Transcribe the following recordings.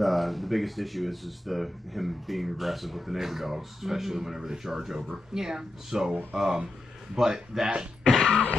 uh, the biggest issue is is the him being aggressive with the neighbor dogs, especially whenever they charge over. Yeah. So, um, but that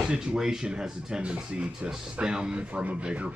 situation has a tendency to stem from a bigger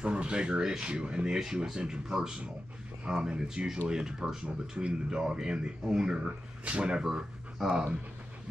from a bigger issue, and the issue is interpersonal, um, and it's usually interpersonal between the dog and the owner. Whenever, um,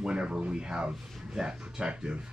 whenever we have that protective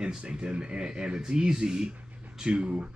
instinct, and and, and it's easy to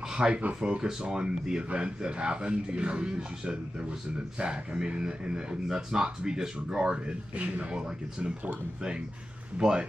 hyper focus on the event that happened, you know, mm-hmm. because you said that there was an attack. I mean, and, and, and that's not to be disregarded, you know, mm-hmm. like it's an important thing. But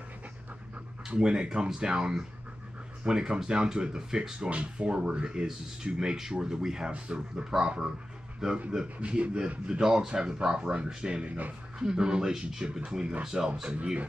when it comes down, when it comes down to it, the fix going forward is, is to make sure that we have the, the proper, the, the, he- the, the dogs have the proper understanding of the mm-hmm. relationship between themselves and you.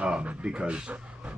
Um, because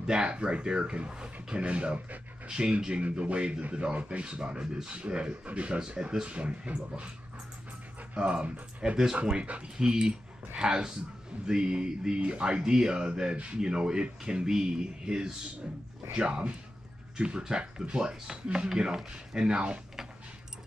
that right there can, can end up changing the way that the dog thinks about it is uh, because at this point, hey Bubba, um, at this point he has the the idea that you know it can be his job to protect the place, you know, and now.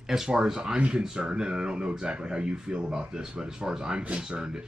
As far as I'm concerned, and I don't know exactly how you feel about this, but as far as I'm concerned,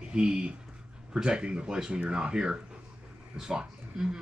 he protecting the place when you're not here is fine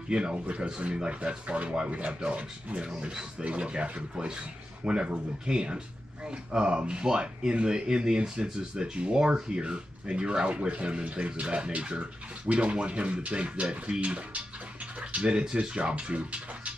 you know, because I mean, like that's part of why we have dogs. You know, is they look after the place whenever we can't. Right. Um, but in the in the instances that you are here and you're out with him and things of that nature, we don't want him to think that he that it's his job to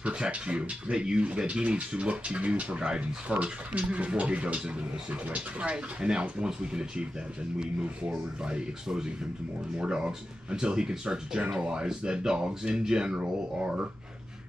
protect you. That you that he needs to look to you for guidance 1st mm-hmm. before he goes into those situations. Right. And now, once we can achieve that, then we move forward by exposing him to more and more dogs until he can start to generalize that dogs in general are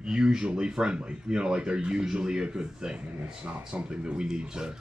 usually friendly. You know, like they're usually a good thing, and it's not something that we need to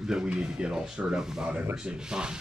that we need to get all stirred up about every single time.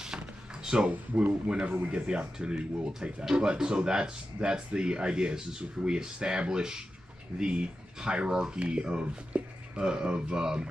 So we, whenever we get the opportunity, we will take that. But so that's that's the idea. Is, is if we establish the hierarchy of uh, of um,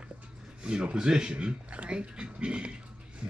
you know position Right.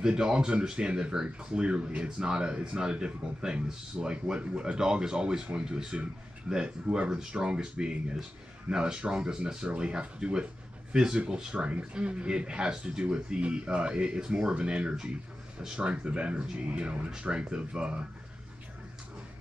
the dogs understand that very clearly. It's not a it's not a difficult thing. This is like what a dog is always going to assume that whoever the strongest being is. Now, the strong doesn't necessarily have to do with physical strength. It has to do with the. Uh, it, it's more of an energy, a strength of energy. You know, and a strength of. Uh,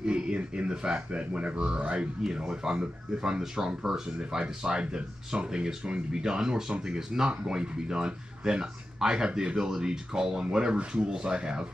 in, in the fact that whenever I you know if I'm the if I'm the strong person if I decide that something is going to be done or something is not going to be done then I have the ability to call on whatever tools I have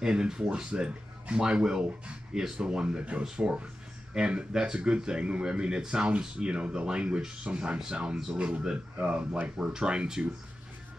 and enforce that my will is the one that goes forward. And that's a good thing. I mean, it sounds, you know, the language sometimes sounds a little bit uh, like we're trying to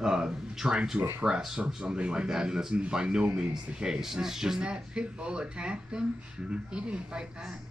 uh, trying to oppress or something like that, and that's by no means the case. It's just when that pit bull attacked him, Mhm. he didn't fight back.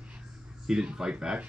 he didn't fight back.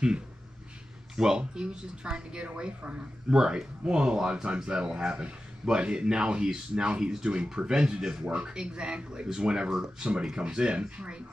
Hmm. Well, He was just trying to get away from her. right. Well, a lot of times that'll happen, but it, now he's now he's doing preventative work. Exactly. Is whenever somebody comes in, Right.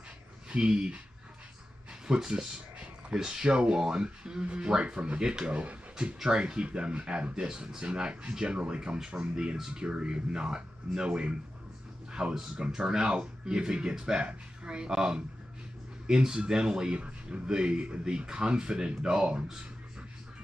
he puts his his show on hmm right from the get go to try and keep them at a distance, and that generally comes from the insecurity of not knowing how this is going to turn out if it Mhm. gets bad. Right. Um, incidentally, the the confident dogs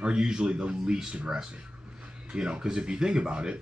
are usually the least aggressive. You know, because if you think about it,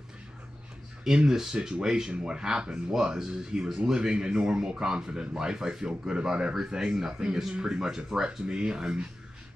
in this situation, what happened was is he was living a normal, confident life. I feel good about everything. Nothing is Mhm. pretty much a threat to me. I'm,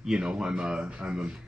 you know, I'm a I'm a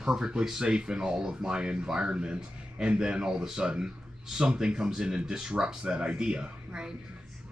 perfectly safe in all of my environment. And then all of a sudden, something comes in and disrupts that idea right.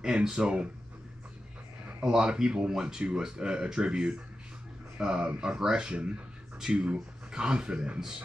and so a lot of people want to uh, attribute uh, aggression to confidence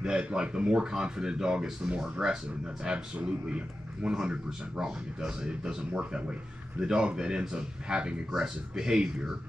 that like the more confident dog is the more aggressive and that's absolutely 100% wrong it doesn't it doesn't work that way the dog that ends up having aggressive behavior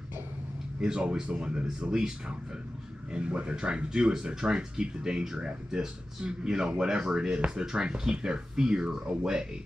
is always the one that is the least confident and what they're trying to do is they're trying to keep the danger at a distance Mhm. you know whatever it is they're trying to keep their fear away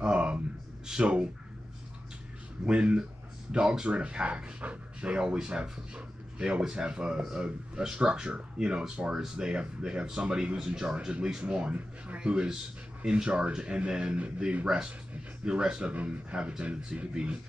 um, so when dogs are in a pack, they always have they always have a, a, a structure. You know, as far as they have they have somebody who's in charge, at least one Right. who is in charge, and then the rest the rest of them have a tendency to be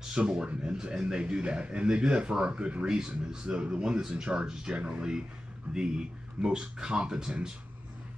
subordinate, and they do that, and they do that for a good reason. Is the the one that's in charge is generally the most competent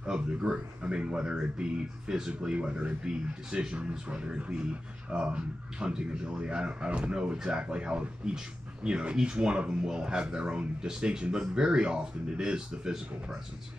of the group. I mean, whether it be physically, whether it be decisions, whether it be um, hunting ability. I don't, I don't know exactly how each you know each one of them will have their own distinction, but very often it is the physical presence.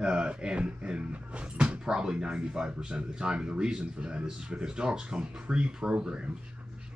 Uh, and and probably 95% of the time, and the reason for that is, is because dogs come pre-programmed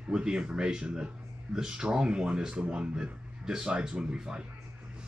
with the information that the strong one is the one that decides when we fight.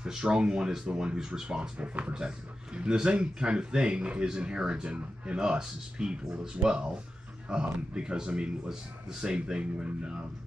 The strong one is the one who's responsible for protecting. And the same kind of thing is inherent in, in us as people as well, um, because I mean, it was the same thing when um,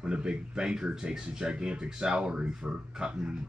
when a big banker takes a gigantic salary for cutting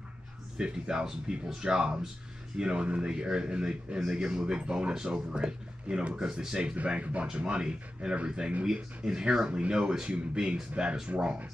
fifty thousand people's jobs, you know, and then they and they and they give them a big bonus over it, you know, because they saved the bank a bunch of money and everything. We inherently know as human beings that, that is wrong,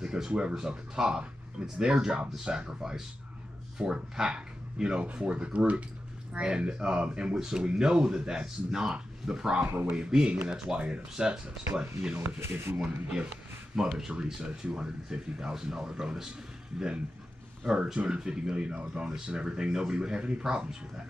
because whoever's up at top, it's their job to sacrifice for the pack, you know, for the group. Right. And um, and we, so we know that that's not the proper way of being, and that's why it upsets us. But you know, if, if we wanted to give Mother Teresa a two hundred and fifty thousand dollar bonus, then or two hundred fifty million dollar bonus and everything, nobody would have any problems with that.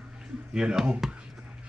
You know,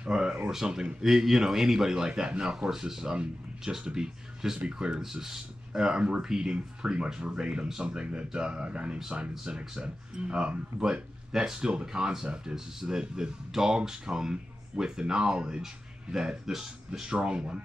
or, or something. You know, anybody like that. Now, of course, this is um, just to be just to be clear. This is uh, I'm repeating pretty much verbatim something that uh, a guy named Simon Sinek said. Um, but that's still the concept is, is that the dogs come with the knowledge that this the strong one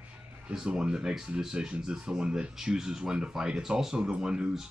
is the one that makes the decisions. It's the one that chooses when to fight. It's also the one whose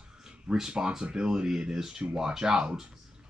responsibility it is to watch out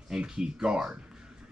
and keep guard.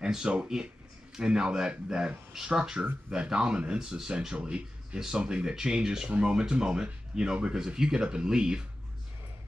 And so it and now that that structure, that dominance essentially is something that changes from moment to moment, you know, because if you get up and leave,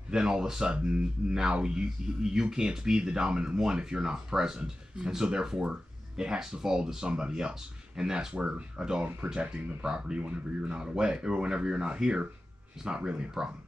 then all of a sudden now you you can't be the dominant one if you're not present. And so therefore it has to fall to somebody else. And that's where a dog protecting the property whenever you're not away or whenever you're not here is not really a problem.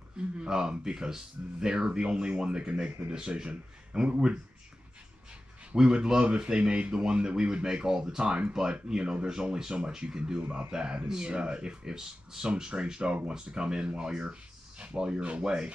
Um, because they're the only one that can make the decision. And we would we would love if they made the one that we would make all the time, but you know, there's only so much you can do about that. It's, Yeah. uh, if if some strange dog wants to come in while you're while you're away,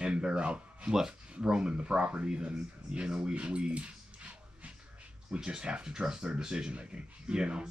and they're out left roaming the property, then you know we we we just have to trust their decision making. You know.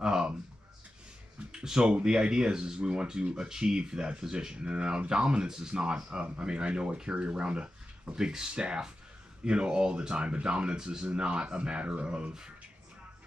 Um, so the idea is, is we want to achieve that position. And now dominance is not. Um, I mean, I know I carry around a, a big staff, you know, all the time, but dominance is not a matter of,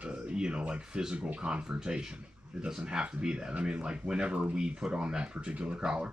uh, you know, like physical confrontation. It doesn't have to be that. I mean, like whenever we put on that particular collar,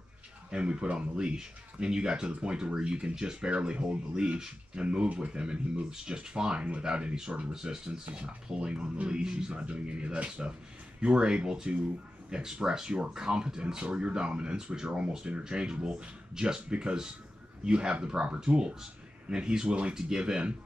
and we put on the leash, and you got to the point to where you can just barely hold the leash and move with him, and he moves just fine without any sort of resistance. He's not pulling on the leash. He's not doing any of that stuff. You're able to express your competence or your dominance, which are almost interchangeable, just because you have the proper tools. And he's willing to give in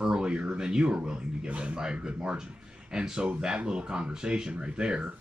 earlier than you are willing to give in by a good margin. And so that little conversation right there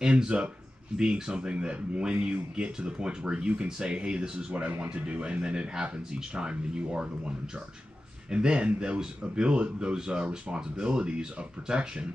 ends up being something that when you get to the point where you can say, hey, this is what I want to do, and then it happens each time, then you are the one in charge. And then those ability, those uh, responsibilities of protection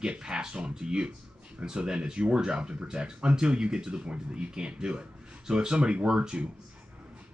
get passed on to you. And so then it's your job to protect until you get to the point that you can't do it. So if somebody were to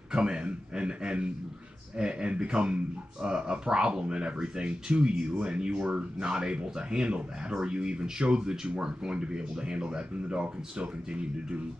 come in and and and become a, a problem and everything to you and you were not able to handle that or you even showed that you weren't going to be able to handle that then the dog can still continue to do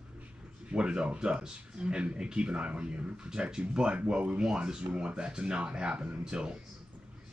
what a dog does and, and keep an eye on you and protect you. But what we want is we want that to not happen until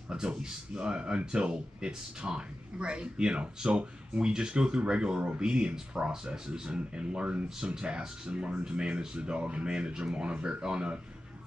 until we uh, until it's time. Right. you know so we just go through regular obedience processes and, and learn some tasks and learn to manage the dog and manage them on a ver- on a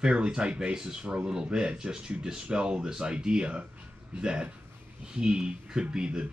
fairly tight basis for a little bit just to dispel this idea that he could be the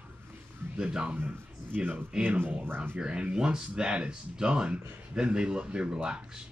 the dominant you know animal around here. And once that is done then they they relax.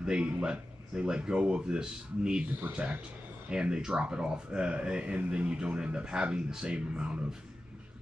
They let they let go of this need to protect and they drop it off uh, and then you don't end up having the same amount of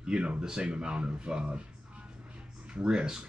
you know the same amount of uh, risk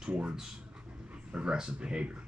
towards aggressive behavior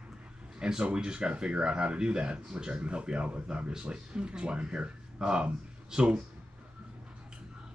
and so we just got to figure out how to do that which i can help you out with obviously. That's why i'm here. Um, so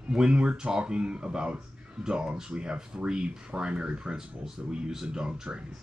when we're talking about dogs we have three primary principles that we use in dog training.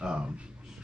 Um,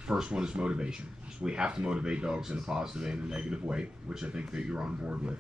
first one is motivation. So we have to motivate dogs in a positive and a negative way which i think that you're on board with.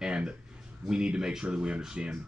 And we need to make sure that we understand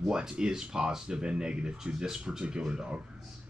what is positive and negative to this particular dog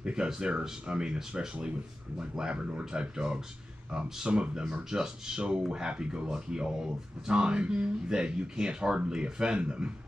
because there's i mean especially with like labrador type dogs um, some of them are just so happy-go-lucky all of the time that you can't hardly offend them.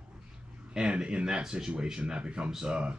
And in that situation that becomes uh,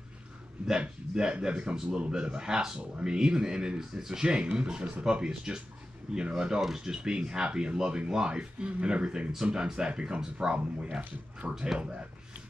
that that that becomes a little bit of a hassle. I mean even and it's, it's a shame because the puppy is just you know a dog is just being happy and loving life and everything. And sometimes that becomes a problem. We have to curtail that.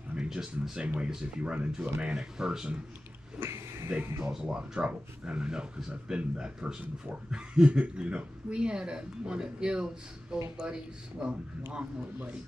I mean just in the same way as if you run into a manic person they can cause a lot of trouble and i know because i've been that person before you know We had a, one of Gil's old buddies, well, long old buddy.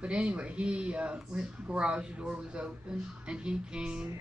But anyway, he, uh, went, garage door was open and he came,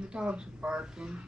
the dogs were barking.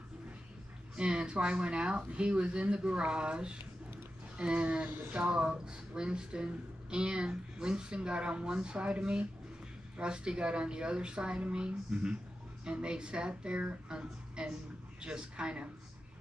And so I went out and he was in the garage and the dogs, Winston and Winston got on one side of me, Rusty got on the other side of me. Mhm. And they sat there and, and just kind of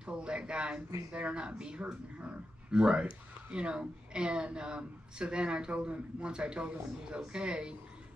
told that guy, we better not be hurting her right you know, and um, so then I told him, once I told him it was okay,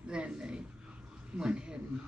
then they went ahead and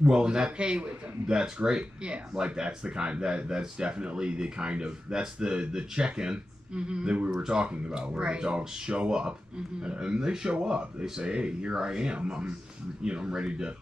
well was and that okay with them. that's great Yeah. like that's the kind that that's definitely the kind of that's the the check-in Mm-hmm. that we were talking about where Right. the dogs show up mm-hmm. and they show up they say hey here i am i'm you know i'm ready to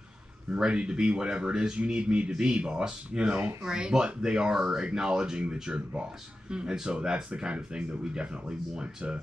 i'm ready to be whatever it is you need me to be boss you know? Right. but they are acknowledging that you're the boss. Mhm. and so that's the kind of thing that we definitely want to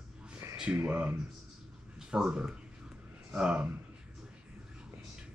to um, further. Um,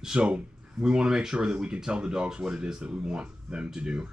so we want to make sure that we can tell the dogs what it is that we want them to do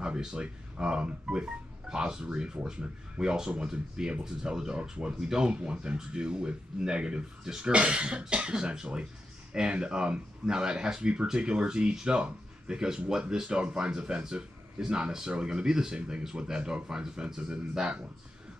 obviously um, with positive reinforcement. We also want to be able to tell the dogs what we don't want them to do with negative discouragement essentially and um, now that has to be particular to each dog because what this dog finds offensive is not necessarily going to be the same thing as what that dog finds offensive in that one.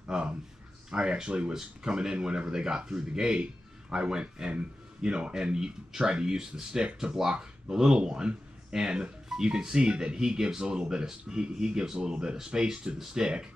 Um, I actually was coming in whenever they got through the gate. I went and you know and tried to use the stick to block the little one, and you can see that he gives a little bit of he, he gives a little bit of space to the stick,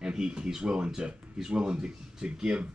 and he, he's willing to he's willing to, to give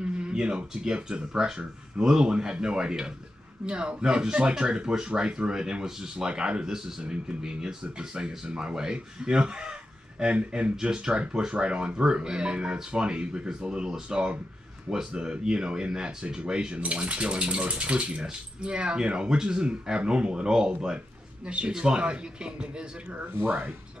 Mm-hmm. you know to give to the pressure. The little one had no idea of it. No. No, just like tried to push right through it and was just like, I this is an inconvenience that this thing is in my way, you know, and and just tried to push right on through. And, Yeah. and it's funny because the littlest dog was the you know in that situation the one showing the most pushiness, Yeah. you know, which isn't abnormal at all, but No, she it's just funny. thought you came to visit her. right. So,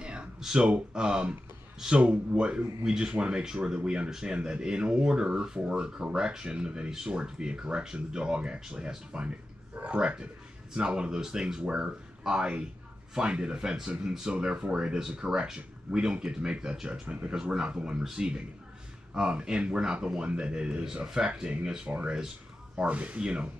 yeah. So, um, so what we just want to make sure that we understand that in order for a correction of any sort to be a correction, the dog actually has to find it corrected. It's not one of those things where I find it offensive and so therefore it is a correction. We don't get to make that judgment because we're not the one receiving it, um, and we're not the one that it is affecting as far as our, you know.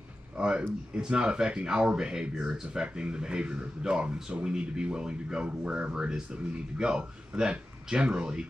Uh, it's not affecting our behavior; it's affecting the behavior of the dog, and so we need to be willing to go to wherever it is that we need to go. But that generally,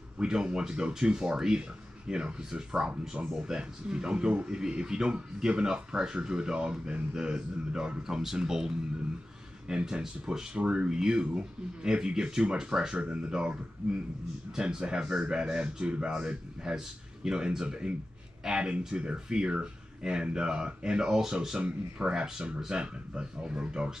we don't want to go too far either, you know, because there's problems on both ends. If you don't go, if you, if you don't give enough pressure to a dog, then the then the dog becomes emboldened and and tends to push through you. Mm-hmm. If you give too much pressure, then the dog mm, tends to have very bad attitude about it. Has you know ends up in, adding to their fear and uh, and also some perhaps some resentment. But although dogs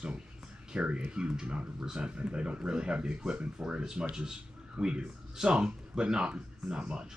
don't carry a huge amount of resentment, they don't really have the equipment for it as much as we do. Some, but not not much.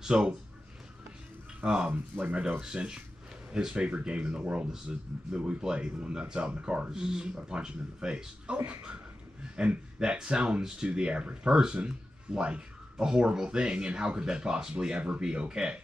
So, um, like my dog Cinch, his favorite game in the world is the, that we play, the one that's out in the cars. is I punch him in the face. Oh. And that sounds to the average person like a horrible thing, and how could that possibly ever be okay?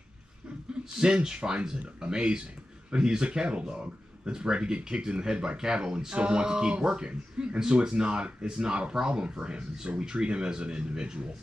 Cinch finds it amazing, but he's a cattle dog that's bred to get kicked in the head by cattle and still want to Oh. keep working, and so it's not it's not a problem for him. And so we treat him as an individual,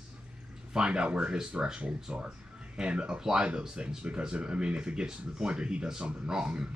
find out where his thresholds are, and apply those things. Because if, I mean, if it gets to the point that he does something wrong,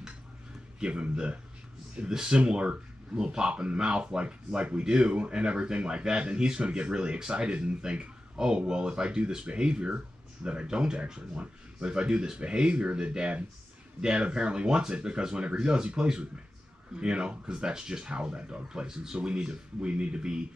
give him the the similar little pop in the mouth like like we do and everything like that, then he's going to get really excited and think, oh well, if I do this behavior that I don't actually want, but if I do this behavior that dad dad apparently wants it because whenever he does, he plays with me, you know, because that's just how that dog plays, and so we need to we need to be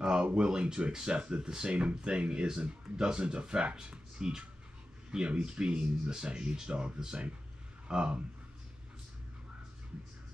uh, willing to accept that the same thing isn't doesn't affect each you know each being the same, each dog the same. Um,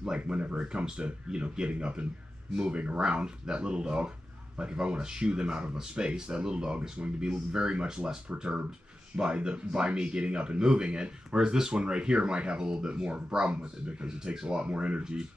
like whenever it comes to you know getting up and moving around, that little dog, like if I want to shoo them out of a space, that little dog is going to be very much less perturbed by the by me getting up and moving it. Whereas this one right here might have a little bit more of a problem with it because it takes a lot more energy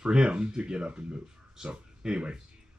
for him to get up and move. So anyway,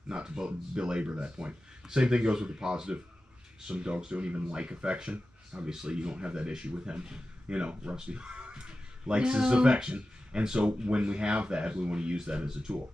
not to belabor that point. Same thing goes with the positive. Some dogs don't even like affection. Obviously, you don't have that issue with him. You know, Rusty likes his affection, and so when we have that, we want to use that as a tool.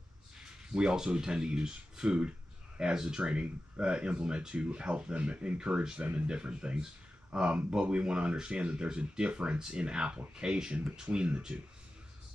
We also tend to use food as a training uh, implement to help them, encourage them in different things. Um, but we want to understand that there's a difference in application between the two.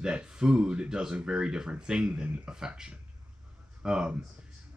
That food does a very different thing than affection. Um,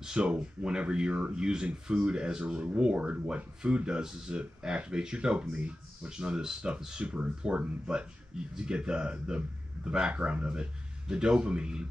so whenever you're using food as a reward, what food does is it activates your dopamine, which none of this stuff is super important, but to get the, the the background of it, the dopamine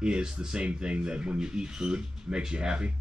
is the same thing that when you eat food makes you happy.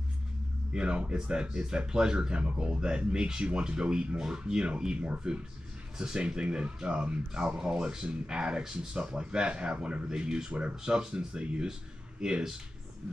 You know, it's that it's that pleasure chemical that makes you want to go eat more. You know, eat more food. It's the same thing that um, alcoholics and addicts and stuff like that have whenever they use whatever substance they use. Is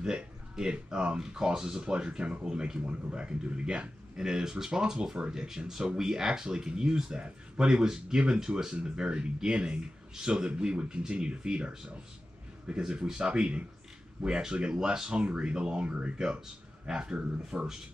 that it um, causes a pleasure chemical to make you want to go back and do it again. And it is responsible for addiction, so we actually can use that. But it was given to us in the very beginning so that we would continue to feed ourselves. Because if we stop eating, we actually get less hungry the longer it goes. After the first,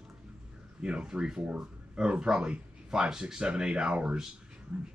you know, three, four, or probably five, six, seven, eight hours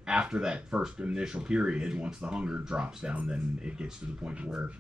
after that first initial period, once the hunger drops down, then it gets to the point where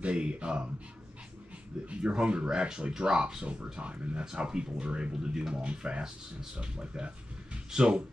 they um, your hunger actually drops over time, and that's how people are able to do long fasts and stuff like that. So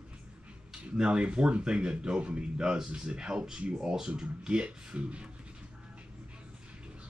now the important thing that dopamine does is it helps you also to get food.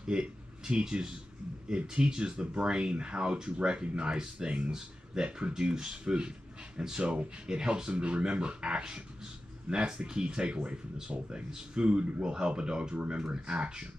It teaches it teaches the brain how to recognize things that produce food. And so it helps them to remember actions. And that's the key takeaway from this whole thing. Is food will help a dog to remember an action.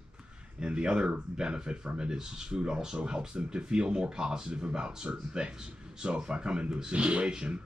And the other benefit from it is food also helps them to feel more positive about certain things. So if I come into a situation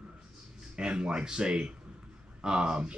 and like say, um,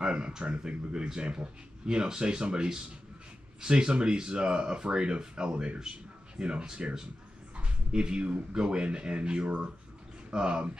I don't know, I'm trying to think of a good example. You know, say somebody's say somebody's uh, afraid of elevators. You know, it scares them. If you go in and you're um,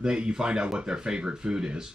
that you find out what their favorite food is,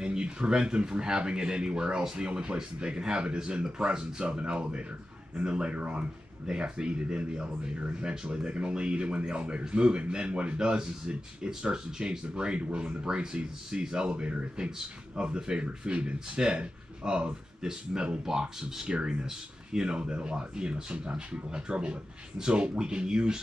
and you prevent them from having it anywhere else. The only place that they can have it is in the presence of an elevator, and then later on they have to eat it in the elevator, and eventually they can only eat it when the elevator's moving. Then what it does is it it starts to change the brain to where when the brain sees sees elevator, it thinks of the favorite food instead of this metal box of scariness. You know that a lot. You know sometimes people have trouble with, and so we can use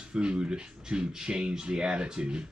food to change the attitude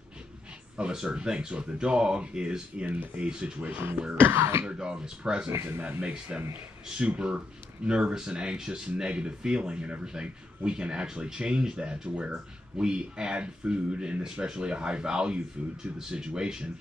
of a certain thing. So if the dog is in a situation where another dog is present and that makes them super nervous and anxious and negative feeling and everything, we can actually change that to where we add food and especially a high value food to the situation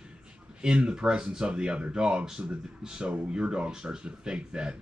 in the presence of the other dog so that so your dog starts to think that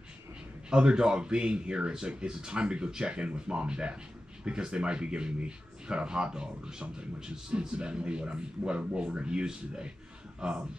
other dog being here is a, is a time to go check in with mom and dad because they might be giving me cut up hot dog or something, which is incidentally what I'm what, what we're going to use today. Um,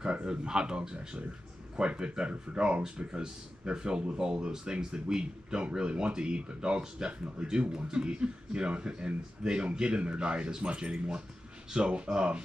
cut, uh, hot dogs actually are quite a bit better for dogs because they're filled with all those things that we don't really want to eat, but dogs definitely do want to eat. You know, and they don't get in their diet as much anymore. So, um,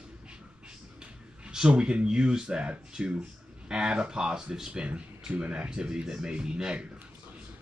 so we can use that to add a positive spin to an activity that may be negative.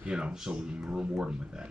You know, so we can reward them with that.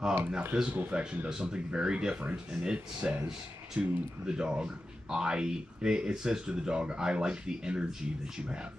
Um, now, physical affection does something very different, and it says to the dog, "I." It it says to the dog, "I like the energy that you have."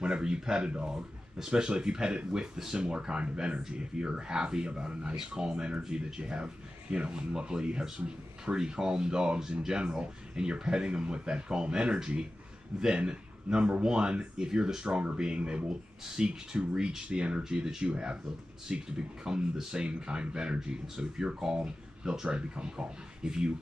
Whenever you pet a dog, especially if you pet it with the similar kind of energy, if you're happy about a nice, calm energy that you have, you know, and luckily you have some pretty calm dogs in general, and you're petting them with that calm energy, then number one, if you're the stronger being, they will seek to reach the energy that you have. They'll seek to become the same kind of energy. And so if you're calm, they'll try to become calm. If you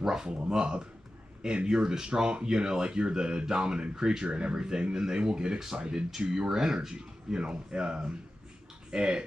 ruffle them up and you're the strong, you know, like you're the dominant creature and everything, then they will get excited to your energy, you know. Um, eh,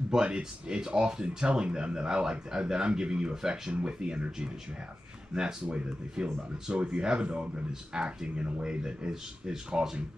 but it's it's often telling them that I like that I'm giving you affection with the energy that you have. and that's the way that they feel about it. So if you have a dog that is acting in a way that is is causing,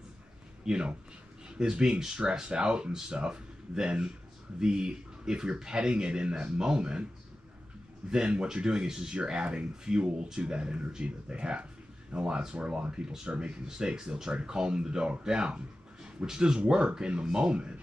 you know, is being stressed out and stuff, then the if you're petting it in that moment, then what you're doing is, is you're adding fuel to that energy that they have. And a lot that's where a lot of people start making mistakes. They'll try to calm the dog down, which does work in the moment,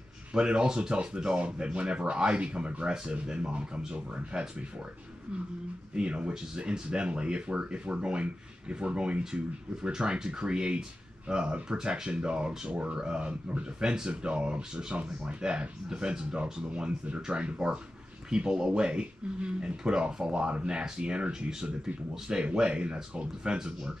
but it also tells the dog that whenever I become aggressive, then mom comes over and pets me for it. Mm-hmm. You know, which is incidentally, if we're if we're going if we're going to if we're trying to create uh, protection dogs or um, or defensive dogs or something like that. Defensive dogs are the ones that are trying to bark people away Mm-hmm. and put off a lot of nasty energy so that people will stay away, and that's called defensive work.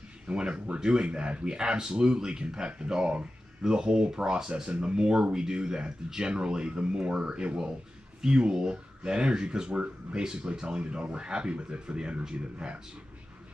And whenever we're doing that, we absolutely can pet the dog the whole process, and the more we do that, the generally the more it will fuel that energy because we're basically telling the dog we're happy with it for the energy that it has.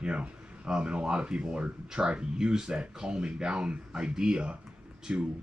You know, um, and a lot of people are try to use that calming down idea to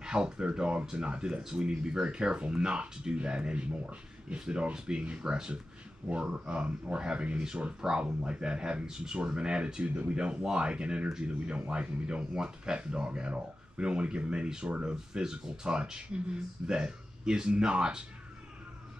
help their dog to not do that. So we need to be very careful not to do that anymore. If the dog's being aggressive or um, or having any sort of problem like that, having some sort of an attitude that we don't like, an energy that we don't like, and we don't want to pet the dog at all. We don't want to give him any sort of physical touch Mm-hmm. that is not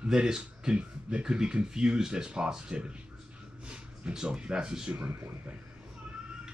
that is con- that could be confused as positivity. And so that's a super important thing.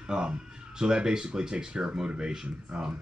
Um, so that basically takes care of motivation. Um,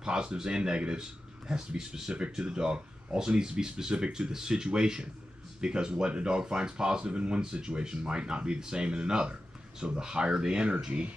positives and negatives has to be specific to the dog. Also needs to be specific to the situation because what a dog finds positive in one situation might not be the same in another. So the higher the energy,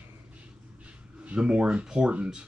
the more important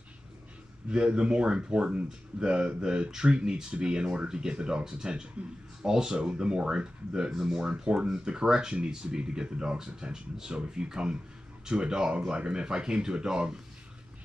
the the more important the the treat needs to be in order to get the dog's attention. Mm-hmm. Also, the more the the more important the correction needs to be to get the dog's attention. So if you come to a dog, like I mean, if I came to a dog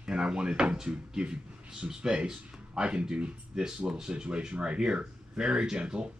and I wanted them to give you some space, I can do this little situation right here, very gentle,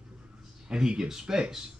and he gives space.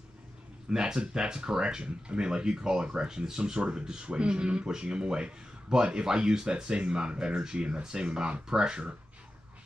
And that's a that's a correction. I mean, like you call it correction. It's some sort of a dissuasion Mhm. and pushing him away. But if I use that same amount of energy and that same amount of pressure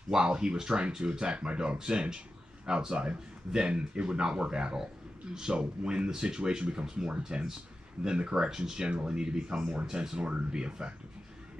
while he was trying to attack my dog Cinch outside, then it would not work at all. So when the situation becomes more intense, then the corrections generally need to become more intense in order to be effective.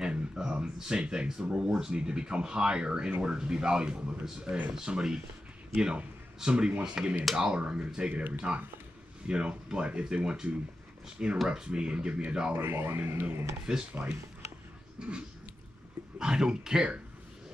And um, same things, the rewards need to become higher in order to be valuable because uh, somebody, you know, somebody wants to give me a dollar, I'm going to take it every time, you know. But if they want to interrupt me and give me a dollar while I'm in the middle of a fist fight, I don't care.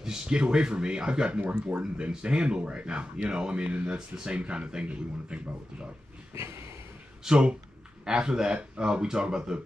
Just get away from me. I've got more important things to handle right now. You know, I mean, and that's the same kind of thing that we want to think about with the dog. So, after that, uh, we talk about the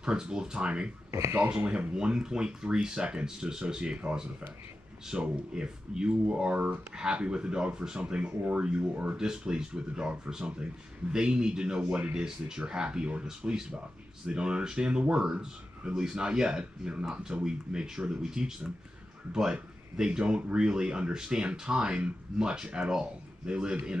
principle of timing. Dogs only have 1.3 seconds to associate cause and effect. So, if you are happy with the dog for something or you are displeased with the dog for something, they need to know what it is that you're happy or displeased about. So, they don't understand the words, at least not yet, you know, not until we make sure that we teach them. But they don't really understand time much at all. They live in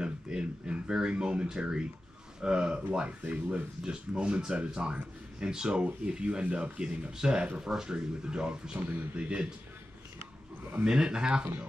a in, in very momentary uh, life. They live just moments at a time. And so if you end up getting upset or frustrated with the dog for something that they did a minute and a half ago,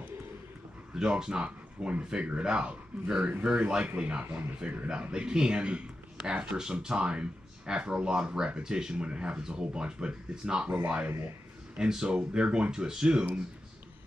the dog's not going to figure it out. Mm-hmm. Very very likely not going to figure it out. They can after some time, after a lot of repetition when it happens a whole bunch, but it's not reliable. And so they're going to assume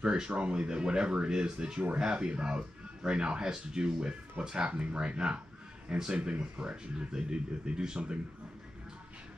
very strongly that whatever it is that you're happy about right now has to do with what's happening right now. And same thing with corrections. If they do if they do something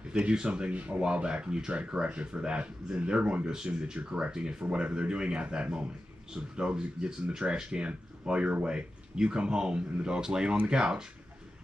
if they do something a while back and you try to correct it for that, then they're going to assume that you're correcting it for whatever they're doing at that moment. So the dog gets in the trash can while you're away, you come home and the dog's laying on the couch,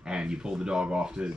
and you pull the dog off to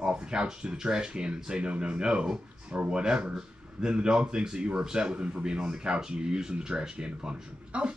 off the couch to the trash can and say no no no or whatever, then the dog thinks that you were upset with him for being on the couch and you're using the trash can to punish him. Oh.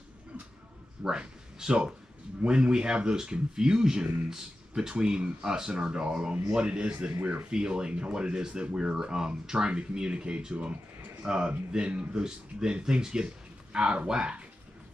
Right. So when we have those confusions between us and our dog on what it is that we're feeling and what it is that we're um, trying to communicate to them, uh, then those then things get out of whack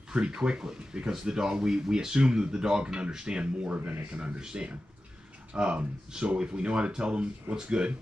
pretty quickly because the dog we, we assume that the dog can understand more than it can understand. Um, so if we know how to tell them what's good,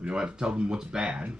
we know how to tell them what's bad,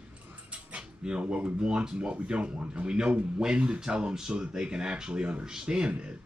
you know what we want and what we don't want, and we know when to tell them so that they can actually understand it.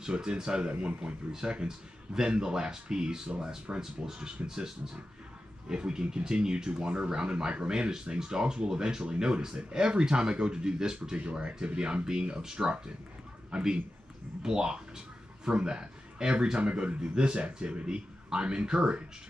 So it's inside of that 1.3 seconds. Then the last piece, the last principle is just consistency. if we can continue to wander around and micromanage things, dogs will eventually notice that every time I go to do this particular activity, I'm being obstructed. I'm being blocked from that. Every time I go to do this activity, I'm encouraged.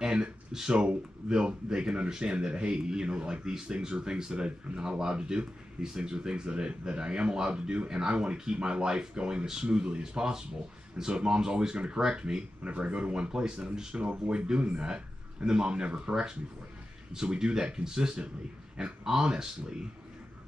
And so they'll they can understand that hey, you know, like these things are things that I'm not allowed to do. These things are things that I, that I am allowed to do, and I want to keep my life going as smoothly as possible. And so if mom's always going to correct me whenever I go to one place, then I'm just going to avoid doing that, and then mom never corrects me for it. And so we do that consistently and honestly,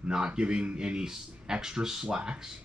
not giving any extra slacks,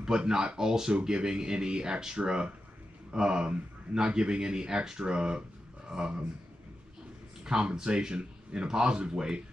but not also giving any extra, um, not giving any extra um, compensation in a positive way.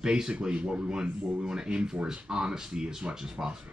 Basically, what we want what we want to aim for is honesty as much as possible.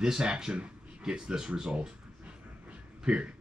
This action gets this result. Period.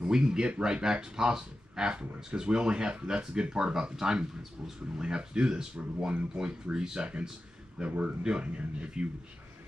And we can get right back to positive afterwards because we only have to. That's the good part about the timing principles. We only have to do this for the 1.3 seconds that we're doing. And if you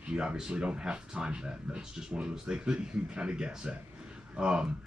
you obviously don't have to time that. That's just one of those things that you can kind of guess at. Um,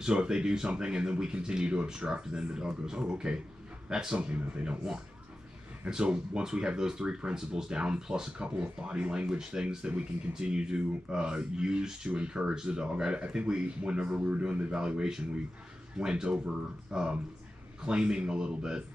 so if they do something and then we continue to obstruct, then the dog goes, "Oh, okay, that's something that they don't want." And so once we have those three principles down, plus a couple of body language things that we can continue to uh, use to encourage the dog, I, I think we, whenever we were doing the evaluation, we went over um, claiming a little bit,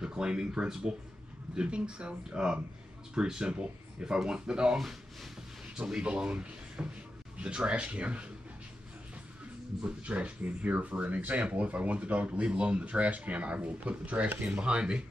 the claiming principle. I think so. um, it's pretty simple. If I want the dog to leave alone the trash can, put the trash can here for an example. If I want the dog to leave alone the trash can, I will put the trash can behind me,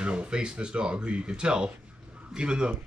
and I will face this dog, who you can tell, even though.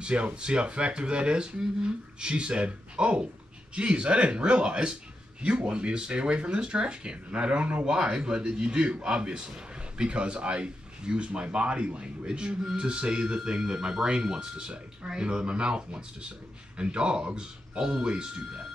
See how see how effective that is? Mm-hmm. She said, "Oh, geez, I didn't realize you want me to stay away from this trash can." And I don't know why, but you do, obviously, because I use my body language Mhm. to say the thing that my brain wants to say, Right. you know, that my mouth wants to say. And dogs always do that,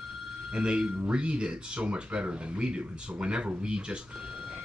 and they read it so much better than we do. And so whenever we just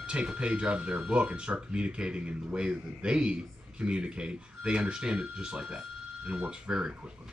take a page out of their book and start communicating in the way that they communicate, they understand it just like that, and it works very quickly.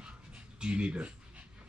Do you need to?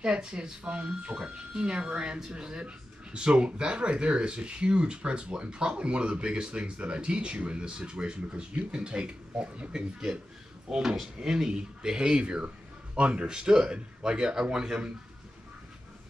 That's his phone. Okay. He never answers it. So that right there is a huge principle, and probably one of the biggest things that I teach you in this situation because you can take, you can get almost any behavior understood. Like I want him,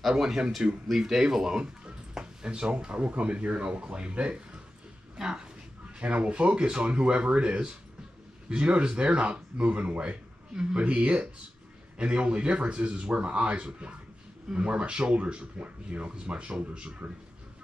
I want him to leave Dave alone, and so I will come in here and I will claim Dave, Ah. and I will focus on whoever it is, because you notice they're not moving away, Mhm. but he is, and the only difference is is where my eyes are pointing and where my shoulders are pointing, you know, because my shoulders are pretty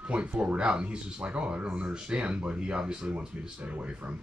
point forward out, and he's just like, oh, I don't understand, but he obviously wants me to stay away from,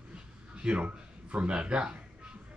you know, from that guy,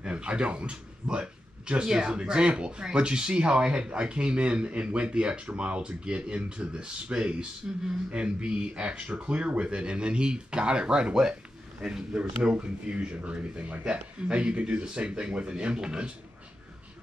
and I don't, but just Yeah, as an example. right. But you see how I had I came in and went the extra mile to get into this space Mm-hmm. and be extra clear with it, and then he got it right away, and there was no confusion or anything like that. Now Mhm. you can do the same thing with an implement,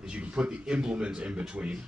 is you can put the implement in between.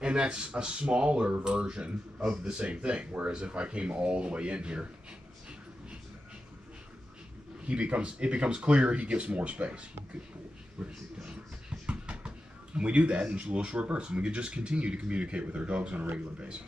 And that's a smaller version of the same thing. Whereas if I came all the way in here, he becomes it becomes clear. He gives more space. Good boy. Where does it go? And we do that in a little short bursts, and we can just continue to communicate with our dogs on a regular basis.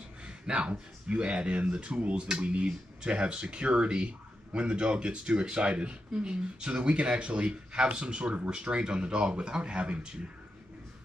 Now you add in the tools that we need to have security when the dog gets too excited, Mm-hmm. so that we can actually have some sort of restraint on the dog without having to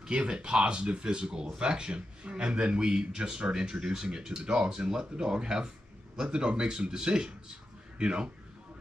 give it positive physical affection and then we just start introducing it to the dogs and let the dog have let the dog make some decisions you know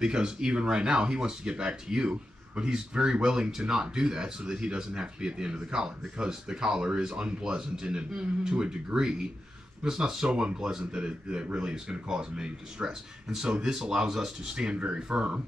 because even right now he wants to get back to you but he's very willing to not do that so that he doesn't have to be at the end of the collar because the collar is unpleasant in a, Mhm. to a degree but it's not so unpleasant that it, that it really is going to cause him any distress and so this allows us to stand very firm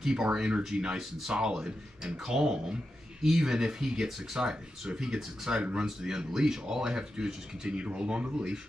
keep our energy nice and solid and calm even if he gets excited. So if he gets excited and runs to the end of the leash, all I have to do is just continue to hold on to the leash,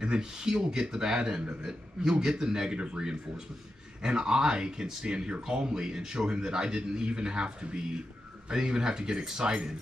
and then he'll get the bad end of it. He'll get the negative reinforcement, and I can stand here calmly and show him that I didn't even have to be, I didn't even have to get excited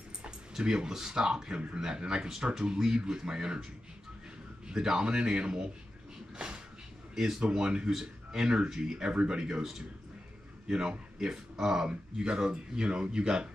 to be able to stop him from that, and I can start to lead with my energy. The dominant animal is the one whose energy everybody goes to. You know, if um, you got a, you know, you got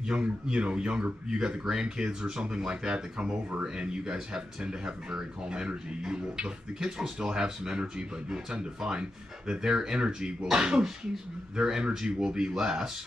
young, you know, younger, you got the grandkids or something like that that come over, and you guys have tend to have a very calm energy. You will, the, the kids will still have some energy, but you'll tend to find that their energy will be, excuse me. their energy will be less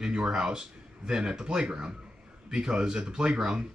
in your house than at the playground, because at the playground,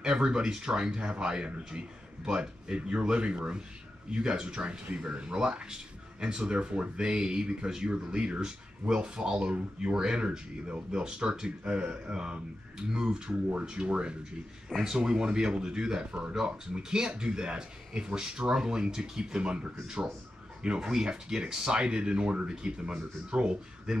everybody's trying to have high energy, but at your living room, you guys are trying to be very relaxed. And so therefore they, because you're the leaders, will follow your energy. They'll they'll start to uh, um, move towards your energy. And so we want to be able to do that for our dogs. And we can't do that if we're struggling to keep them under control. You know, if we have to get excited in order to keep them under control, then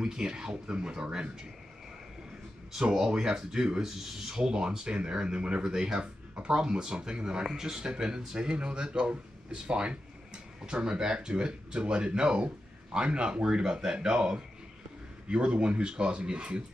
we can't help them with our energy. So all we have to do is just hold on, stand there, and then whenever they have a problem with something, and then I can just step in and say, "Hey, no, that dog is fine." I'll turn my back to it to let it know I'm not worried about that dog. You're the one who's causing issues.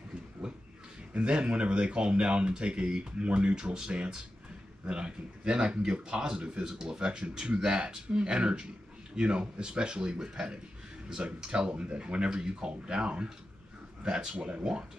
And then whenever they calm down and take a more neutral stance, then I can then I can give positive physical affection to that Mhm. energy. You know, especially with petting, is I can tell them that whenever you calm down, that's what I want.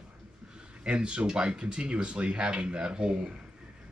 And so by continuously having that whole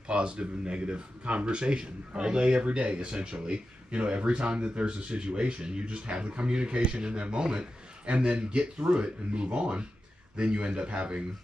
positive and negative conversation all day, every day, essentially, you know, every time that there's a situation, you just have the communication in that moment and then get through it and move on, then you end up having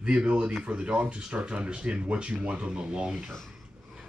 the ability for the dog to start to understand what you want on the long term.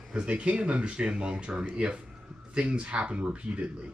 Because they can understand long term if things happen repeatedly.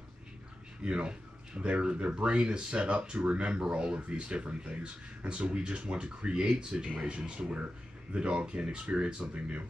You know, their their brain is set up to remember all of these different things, and so we just want to create situations to where the dog can experience something new,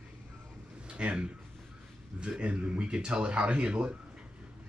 and the, and then we can tell it how to handle it,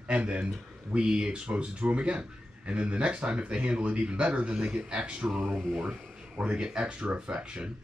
and then we expose it to them again, and then the next time if they handle it even better, then they get extra reward or they get extra affection.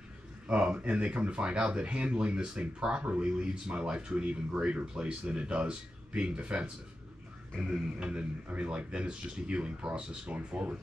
Um, and they come to find out that handling this thing properly leads my life to an even greater place than it does being defensive and then and then I mean like then it's just a healing process going forward.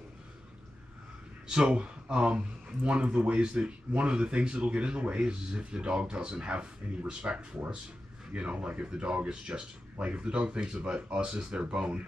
So um, one of the ways that one of the things that'll get in the way is, is if the dog doesn't have any respect for us. You know, like if the dog is just like if the dog thinks about us as their bone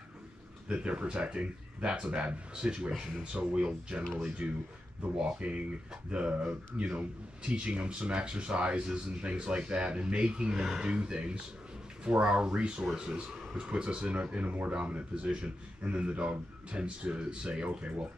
that they're protecting, that's a bad situation. And so we'll generally do the walking, the you know teaching them some exercises and things like that, and making them do things for our resources, which puts us in a, in a more dominant position. And then the dog tends to say, okay, well,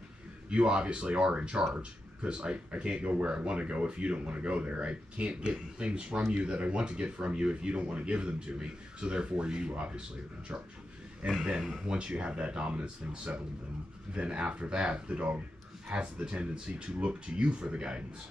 you obviously are in charge because I, I can't go where I want to go if you don't want to go there. I can't get things from you that I want to get from you if you don't want to give them to me. So therefore, you obviously are in charge. And then once you have that dominance thing settled, then then after that, the dog has the tendency to look to you for the guidance.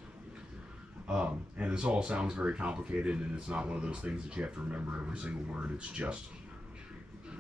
Um, and this all sounds very complicated, and it's not one of those things that you have to remember every single word. It's just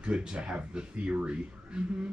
good to have the theory Mm-hmm.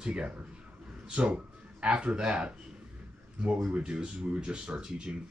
together. So after that, what we would do is we would just start teaching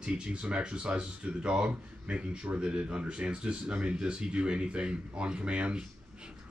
teaching some exercises to the dog, making sure that it understands. Does I mean, does he do anything on command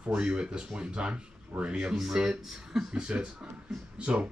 for you at this point in time, or any of He them really? sits. He sits. So,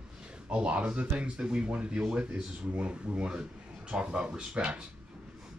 a lot of the things that we want to deal with is, is we want to, we want to talk about respect,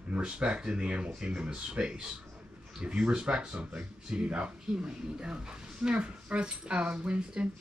and respect in the animal kingdom is space. If you respect something, see it out. He might need out. Come here, Rust, uh, Winston.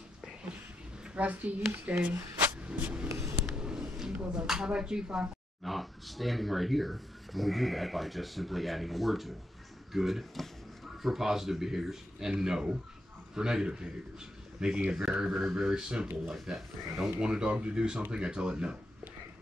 Rusty, you stay. You go, bud. How about you, Fox? Not standing right here, and we do that by just simply adding a word to it. Good for positive behaviors, and no for negative behaviors. Making it very, very, very simple like that. If I don't want a dog to do something, I tell it no.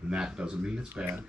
And that doesn't mean it's bad.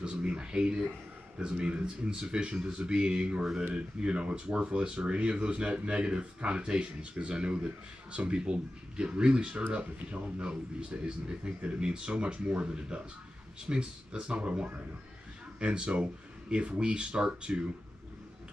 Doesn't mean I hate it. Doesn't mean it's insufficient as a being or that it, you know, it's worthless or any of those ne- negative connotations. Because I know that some people get really stirred up if you tell them no these days, and they think that it means so much more than it does. It just means that's not what I want right now. And so, if we start to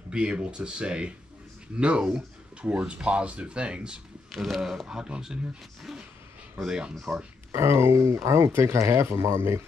be able to say no towards positive things, are the hot dogs in here? Or are they out in the car? Oh, I don't think I have them on me.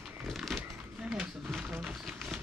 I have some clothes.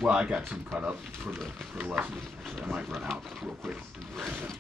Well, I got some cut up for the for the lesson. Actually, I might run out real quick and grab them.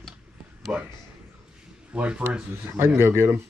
But, like for instance, I can had, go get them.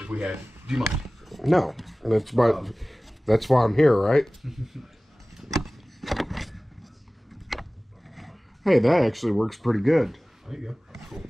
If we had, do you mind? No, that's but um, that's why I'm here, right? hey, that actually works pretty good. There you go. Cool.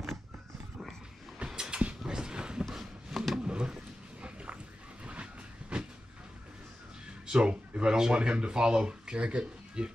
So if I don't want him to follow, Can I get? Yeah.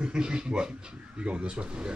what? You going this way? Yeah.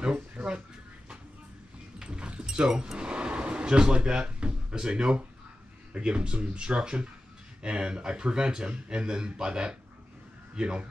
Nope. Right. So, just like that, I say no. I give him some instruction, and I prevent him, and then by that, you know,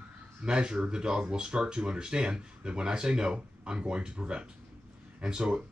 measure, the dog will start to understand that when I say no, I'm going to prevent. And so,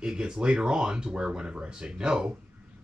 it gets later on to where whenever I say no,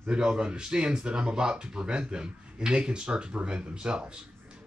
the dog understands that I'm about to prevent them, and they can start to prevent themselves,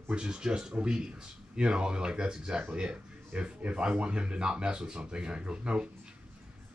which is just obedience. You know, I mean, like that's exactly it. If if I want him to not mess with something, and I go nope,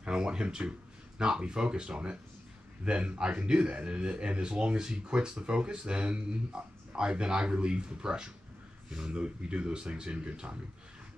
and I want him to not be focused on it, then I can do that. And, and as long as he quits the focus, then I then I relieve the pressure. You know, and tho- we do those things in good timing,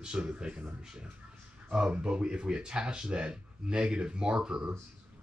so that they can understand. Um, but we, if we attach that negative marker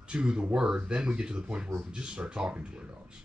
to the word, then we get to the point where we just start talking to our dogs,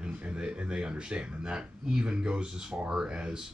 and, and they and they understand, and that even goes as far as,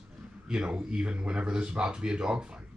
you know, even whenever there's about to be a dog fight,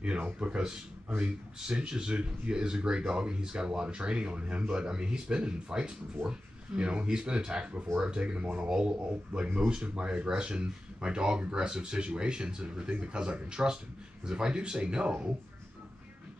you know, because I mean, Cinch is a is a great dog, and he's got a lot of training on him, but I mean, he's been in fights before. You know, he's been attacked before. I've taken him on all, all like most of my aggression, my dog aggressive situations and everything because I can trust him. Because if I do say no,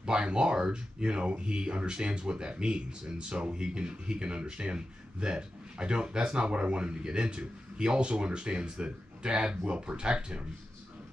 by and large, you know, he understands what that means, and so he can he can understand that I don't. That's not what I want him to get into. He also understands that Dad will protect him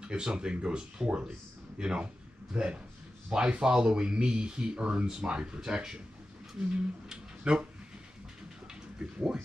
if something goes poorly. You know, that by following me, he earns my protection. Mm-hmm. Nope. Good boy.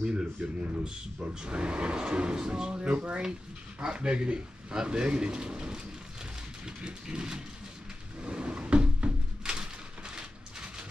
We ended up getting one of those bug spraying things too. Those things. Oh, they're nope. great. Hot diggity. Hot diggity.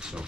So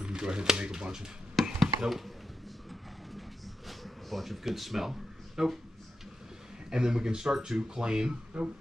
we can go ahead and make a bunch of nope. A bunch of good smell. Nope. And then we can start to claim nope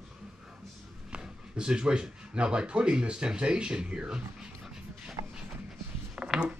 the situation. Now by putting this temptation here, nope.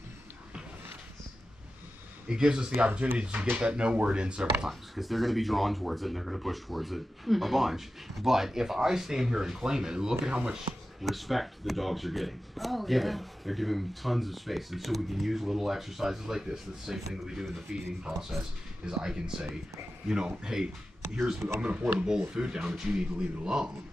It gives us the opportunity to get that no word in several times because they're going to be drawn towards it and they're going to push towards it a mm-hmm. bunch. But if I stand here and claim it, look at how much respect the dogs are getting. Oh, Given. yeah. They're giving them tons of space. And so we can use little exercises like this. The same thing that we do in the feeding process is I can say, you know, hey, here's the, I'm going to pour the bowl of food down, but you need to leave it alone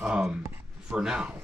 um, for now.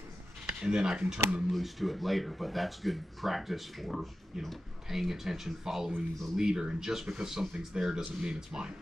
And then I can turn them loose to it later. But that's good practice for, you know, paying attention, following the leader. And just because something's there doesn't mean it's mine.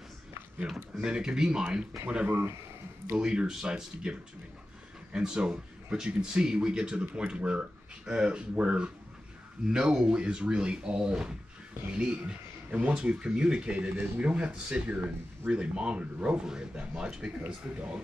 You know, and then it can be mine whenever the leader decides to give it to me. And so, but you can see we get to the point where, uh, where no is really all we need. And once we've communicated it, we don't have to sit here and really monitor over it that much because the dog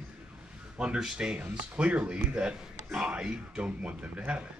understands clearly that I don't want them to have it.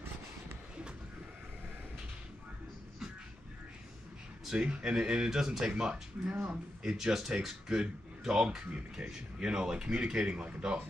See, and it, and it doesn't take much No. it just takes good dog communication. You know, like communicating like a dog.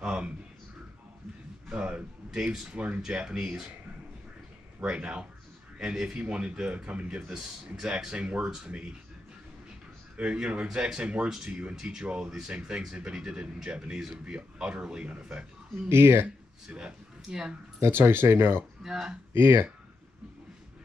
Um, uh, Dave's learning Japanese right now, and if he wanted to come and give this exact same words to me, Uh, you know, exact same words to you and teach you all of these same things, but he did it in Japanese, it would be utterly ineffective. Mm. Yeah. See that? Yeah. That's how you say no. Yeah. Yeah.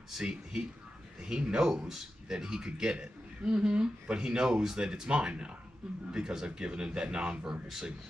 See, he he knows that he could get it, Mm-hmm. but he knows that it's mine now mm-hmm. because I've given it that nonverbal signal.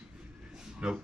Nope.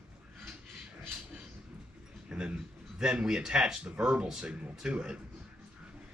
And then then we attach the verbal signal to it,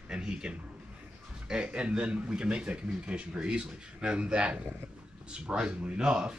and he can, and then we can make that communication very easily. And that, surprisingly enough,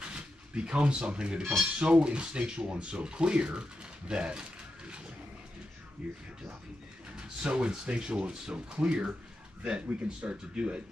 becomes something that becomes so instinctual and so clear that. So instinctual and so clear that we can start to do it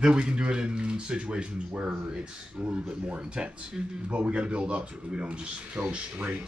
Then we can do it in situations where it's a little bit more intense. But we got to build up to it. We don't just go straight,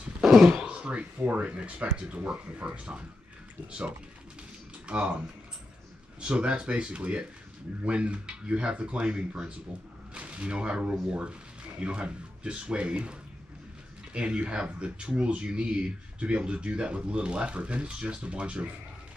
straight for it and expect it to work the first time. So, um, so that's basically it. When you have the claiming principle, you know how to reward, you know how to dissuade, and you have the tools you need to be able to do that with little effort, then it's just a bunch of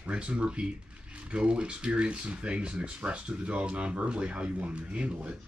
rinse and repeat. Go experience some things and express to the dog non-verbally how you want them to handle it.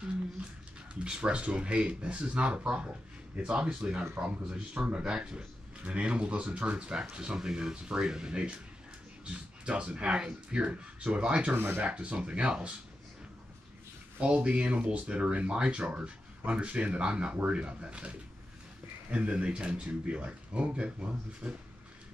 You express to them, hey, this is not a problem. It's obviously not a problem because I just turned my back to it. An animal doesn't turn its back to something that it's afraid of in nature. It just doesn't happen. Right. Period. So if I turn my back to something else, all the animals that are in my charge understand that I'm not worried about that thing. And then they tend to be like, oh, okay, well, if it,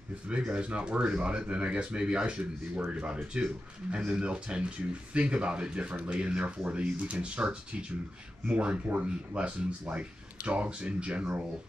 if the big guy's not worried about it, then I guess maybe I shouldn't be worried about it too. Mm-hmm. And then they'll tend to think about it differently, and therefore they, we can start to teach them more important lessons like dogs in general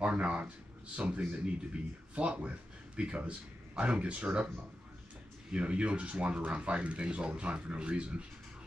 are not something that need to be fought with because I don't get stirred up about it. You know, you don't just wander around fighting things all the time for no reason.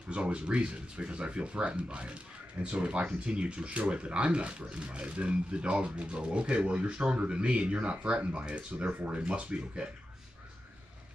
There's always a reason. It's because I feel threatened by it. And so if I continue to show it that I'm not threatened by it, then the dog will go, okay, well, you're stronger than me and you're not threatened by it, so therefore it must be okay.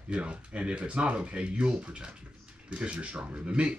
You know, and if it's not okay, you'll protect me because you're stronger than me.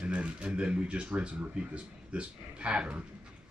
And then and then we just rinse and repeat this this pattern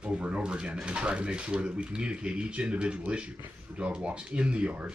over and over again and try to make sure that we communicate each individual issue. The dog walks in the yard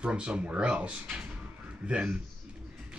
from somewhere else, then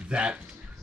that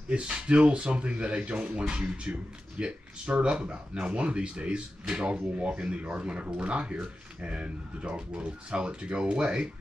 is still something that I don't want you to get stirred up about. Now, one of these days, the dog will walk in the yard whenever we're not here, and the dog will tell it to go away,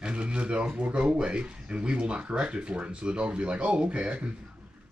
and then the dog will go away, and we will not correct it for it. And so the dog will be like, "Oh, okay, I can,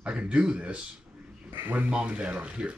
I can do this when mom and dad aren't here.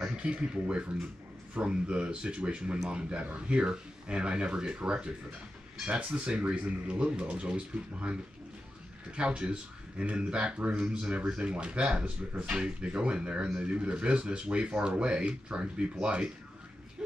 I can keep people away from the, from the situation when mom and dad aren't here, and I never get corrected for that. That's the same reason that the little dogs always poop behind the, the couches and in the back rooms and everything like that is because they, they go in there and they do their business way far away, trying to be polite,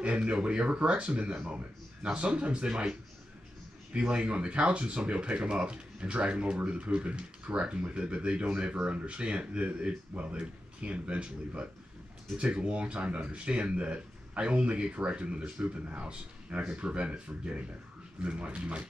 and nobody ever corrects them in that moment. Now, sometimes they might be laying on the couch and somebody will pick them up and drag them over to the poop and correct them with it, but they don't ever understand it. Well, they can eventually, but it takes a long time to understand that I only get corrected when there's poop in the house, and I can prevent it from getting there. And then what you might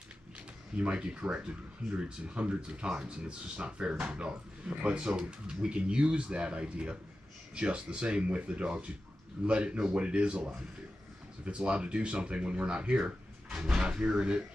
you might get corrected hundreds and hundreds of times, and it's just not fair to the dog. But so we can use that idea just the same with the dog to let it know what it is allowed to do. So if it's allowed to do something when we're not here, and we're not here, and it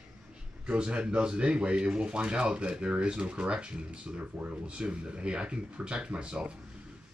goes ahead and does it anyway, it will find out that there is no correction, and so therefore it will assume that hey, I can protect myself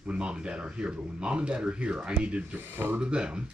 when mom and dad aren't here. But when mom and dad are here, I need to defer to them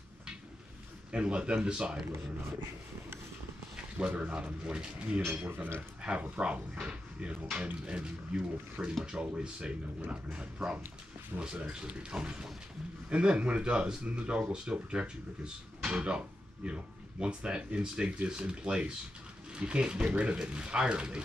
and let them decide whether or not whether or not I'm going, you know, we're going to have a problem here, you know, and, and you will pretty much always say, no, we're not going to have a problem unless it actually becomes one. And then when it does, then the dog will still protect you because they're a dog, you know. Once that instinct is in place, you can't get rid of it entirely,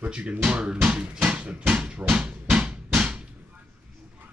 but you can learn to teach them to control it.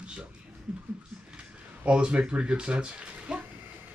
So, all this make pretty good sense?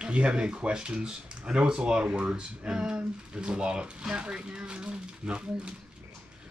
Yeah. You have any questions? I know it's a lot of words and Um, it's a lot of not right now, no. no.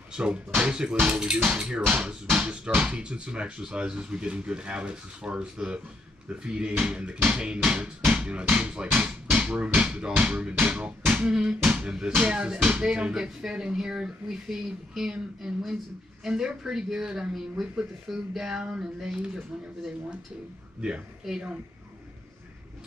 So basically, what we do from here on is we just start teaching some exercises. We get in good habits as far as the the feeding and the containment. You know, it seems like this room is the dog room in general, Mm-hmm. and this Yeah, is th- the they don't containment. get fed in here. We feed him and Winston, and they're pretty good. I mean, we put the food down and they eat it whenever they want to. Yeah, They don't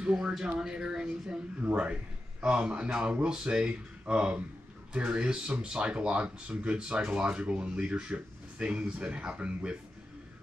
gorge on it or anything. right. Um, now I will say um, there is some psycholo- some good psychological and leadership things that happen with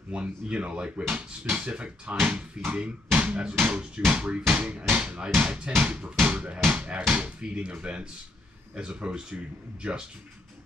one, you know, like with specific time feeding as opposed to free feeding. And, and I, I tend to prefer to have actual feeding events as opposed to just,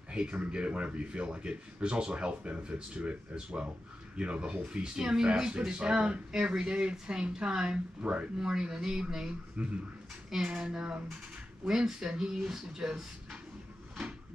hey, come and get it whenever you feel like it. There's also health benefits to it as well. You know, the whole feasting Yeah, I mean, we fasting put it cycle. down every day at the same time, Right. morning and evening. hmm And um, Winston, he used to just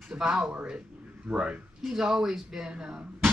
devour it. Right. He's always been, uh,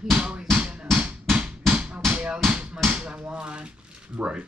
he's always been, uh, okay, I'll eat as much as I want. Right.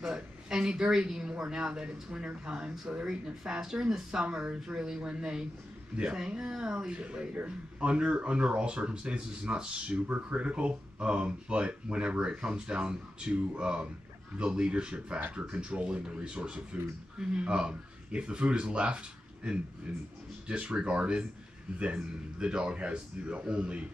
But and they're eating more now that it's winter time, so they're eating it faster. In the summer is really when they Yeah. say, eh, "I'll eat it later." under under all circumstances it's not super critical um, but whenever it comes down to um, the leadership factor controlling the resource of food Mm-hmm. um, if the food is left and, and disregarded then the dog has the only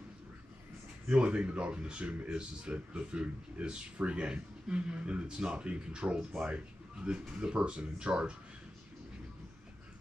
the only thing the dog can assume is, is that the food is free game mm-hmm. and it's not being controlled by the, the person in charge.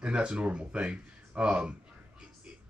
And that's a normal thing. Um,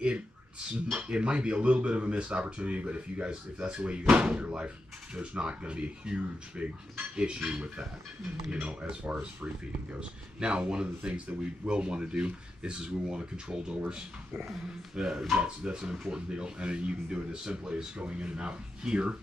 it it might be a little bit of a missed opportunity, but if you guys, if that's the way you guys live your life, there's not going to be a huge, big issue with that, you know, as far as free feeding goes. Now, one of the things that we will want to do is, is we want to control doors. Uh, that's that's an important deal, and you can do it as simply as going in and out here.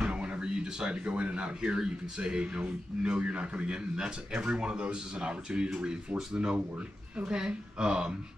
You know, whenever you decide to go in and out here, you can say, "Hey, no, no, you're not coming in," and that's every one of those is an opportunity to reinforce the no word. Okay. Um,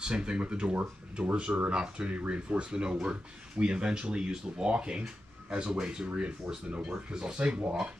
same thing with the door. Doors are an opportunity to reinforce the no word. We eventually use the walking as a way to reinforce the no word because I'll say walk,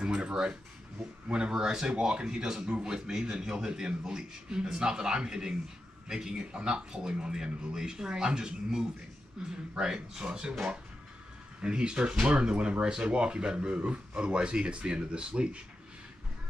and whenever I, whenever I say walk and he doesn't move with me, then he'll hit the end of the leash. It's not that I'm hitting, making it. I'm not pulling on the end of the leash. Right. I'm just moving, Mhm. right? So I say walk, and he starts to learn that whenever I say walk, he better move, otherwise he hits the end of this leash.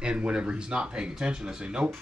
And whenever he's not paying attention, I say nope,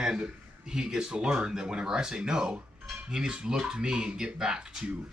and he gets to learn that whenever I say no, he needs to look to me and get back to,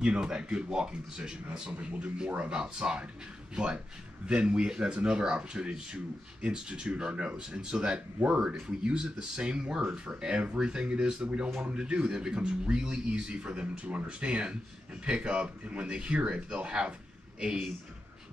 you know, that good walking position. And that's something we'll do more of outside. But then we that's another opportunity to institute our nose. And so that word, if we use it the same word for everything it is that we don't want them to do, then it becomes really easy for them to understand and pick up. And when they hear it, they'll have a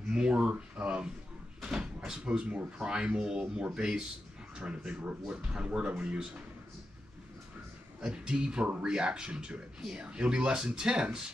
more, um, I suppose, more primal, more base. Trying to think of what kind of word I want to use. A deeper reaction to it. Yeah. It'll be less intense,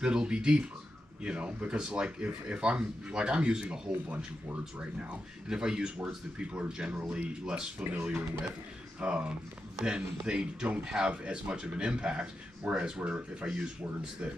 but it'll be deeper. You know, because like if, if I'm like I'm using a whole bunch of words right now, and if I use words that people are generally less familiar with, um, then they don't have as much of an impact. Whereas where if I use words that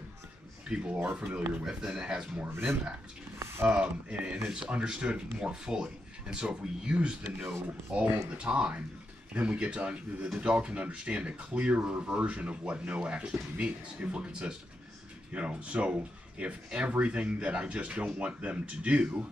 people are familiar with, then it has more of an impact, um, and, and it's understood more fully. And so if we use the no all the time, then we get to un- the, the dog can understand a clearer version of what no actually means if we're mm-hmm. consistent. You know, so if everything that I just don't want them to do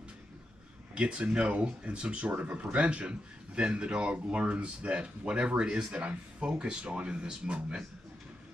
gets a no and some sort of a prevention, then the dog learns that whatever it is that I'm focused on in this moment,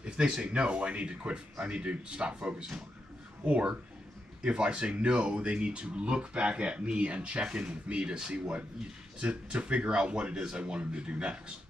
if they say no, I need to quit. I need to stop focusing on it. Or if I say no, they need to look back at me and check in with me to see what to, to figure out what it is I want them to do next.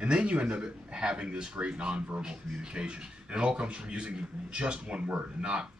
And then you end up having this great nonverbal communication, and it all comes from using just one word and not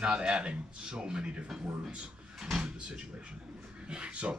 not adding so many different words into the situation. So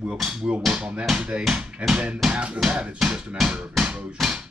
we'll we'll work on that today, and then after that, it's just a matter of exposure.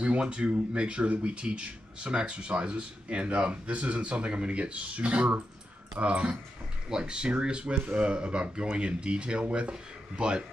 We want to make sure that we teach some exercises, and um, this isn't something I'm going to get super um, like serious with uh, about going in detail with, but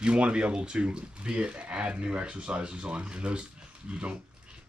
you want to be able to be add new exercises on, and those you don't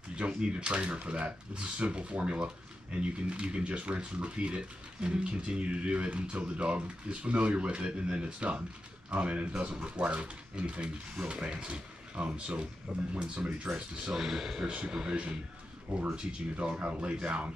you don't need a trainer for that. It's a simple formula, and you can you can just rinse and repeat it, and continue to do it until the dog is familiar with it, and then it's done. Um, and it doesn't require anything real fancy. Um, so when somebody tries to sell you their supervision over teaching a dog how to lay down,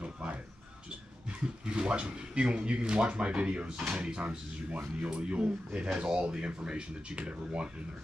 don't buy it. Just you can watch. You can you can watch my videos as many times as you want, and you'll you'll it has all the information that you could ever want in there.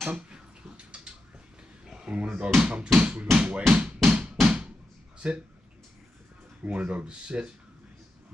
Come. We want a dog to come to us, we move away. Sit. We want a dog to sit.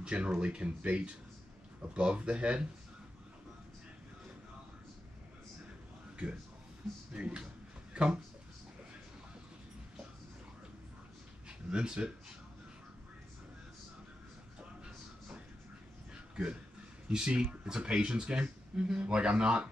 Generally can bait above the head. Good. There you go. Come. And then sit. Good. You see, it's a patience game. Mm-hmm. Like I'm not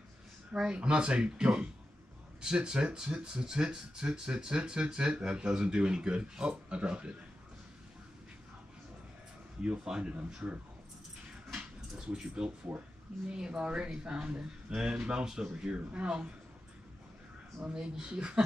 Right. I'm not saying go sit, sit, sit, sit, sit, sit, sit, sit, sit, sit. That doesn't do any good. Oh, I dropped it. You'll find it, I'm sure. That's what you're built for. You may have already found it. And bounced over here. Oh. Well, maybe she'll.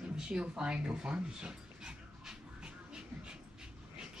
maybe she'll find Go it. find yourself.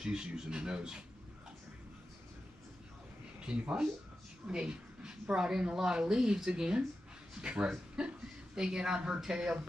She's using her nose. Can you find it? They brought in a lot of leaves again. Right. They get on her tail.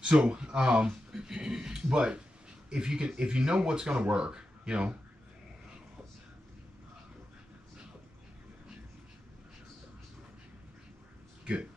So, um, but if you can, if you know what's going to work, you know. Good.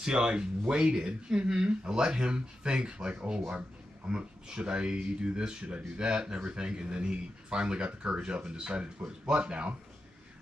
See how I waited Mm-hmm. I let him think like, oh, I'm, I'm should I do this? Should I do that? And everything. And then he finally got the courage up and decided to put his butt down.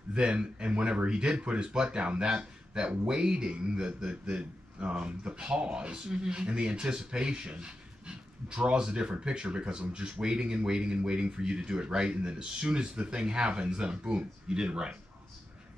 Then, and whenever he did put his butt down, that that waiting, the the the, um, the pause Mhm. and the anticipation draws a different picture because I'm just waiting and waiting and waiting for you to do it right, and then as soon as the thing happens, then boom, you did it right.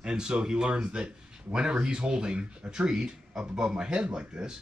And so he learns that whenever he's holding a treat up above my head like this,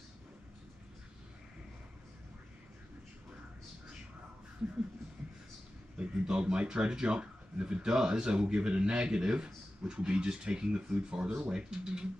like the dog might try to jump, and if it does, I will give it a negative, which will be just taking the food farther away. Mhm.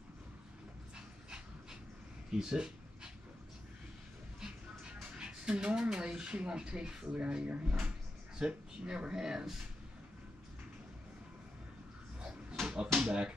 He sit. So normally she won't take food out of your hand. Sit. She never has. So up and back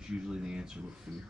is usually the answer with food.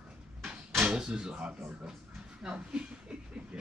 Well, this is a hot dog though. No. Yeah.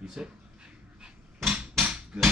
You sit. Good.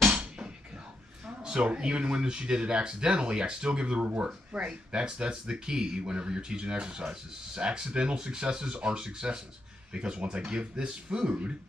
There you go. So alright. even when she did it accidentally, I still give the reward. Right. That's that's the key whenever you're teaching exercises. Accidental successes are successes because once I give this food,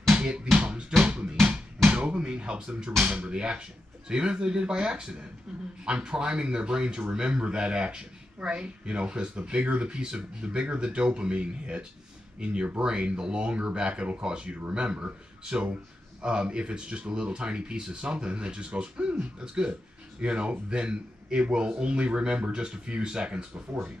it becomes dopamine, and dopamine helps them to remember the action. So even if they did it by accident, Mhm. I'm priming their brain to remember that action. Right. You know, because the bigger the piece of the bigger the dopamine hit in your brain, the longer back it'll cause you to remember. So um, if it's just a little tiny piece of something that just goes, hmm, that's good, you know, then it will only remember just a few seconds beforehand.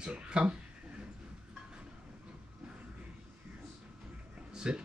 So come, sit.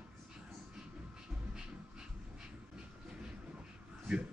Good.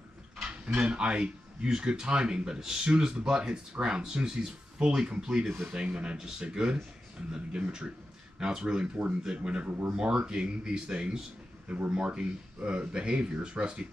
And then I use good timing, but as soon as the butt hits the ground, as soon as he's fully completed the thing, then I just say good, and then give him a treat. Now it's really important that whenever we're marking these things, that we're marking uh, behaviors. Rusty,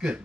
good.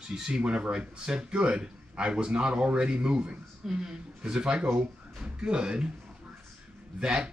So you see, whenever I said good, I was not already moving. Mhm. Because if I go good, that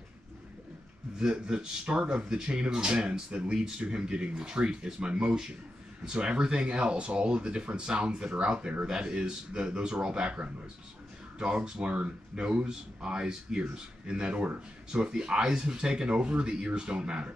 the the start of the chain of events that leads to him getting the treat is my motion. And so everything else, all of the different sounds that are out there, that is the those are all background noises. Dogs learn nose, eyes, ears in that order. So if the eyes have taken over, the ears don't matter.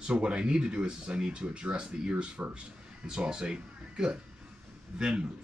So what I need to do is, is I need to address the ears first. And so I'll say good, then move.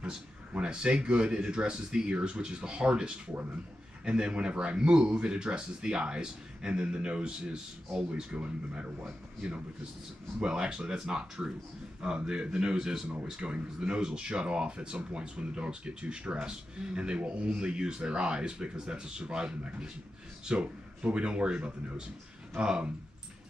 Because when I say good, it addresses the ears, which is the hardest for them. And then whenever I move, it addresses the eyes. And then the nose is always going no matter what, you know, because, well, actually, that's not true. Uh, the, the nose isn't always going because the nose will shut off at some points when the dogs get too stressed. And they will only use their eyes because that's a survival mechanism. So, but we don't worry about the nose um,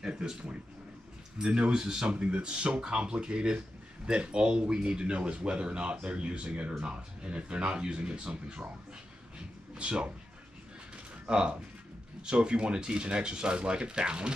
at this point. The nose is something that's so complicated that all we need to know is whether or not they're using it or not. And if they're not using it, something's wrong. So, uh, so if you want to teach an exercise like it down,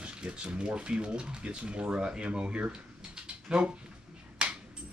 just get some more fuel, get some more uh, ammo here. Nope,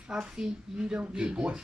Foxy, you don't good need boy. this.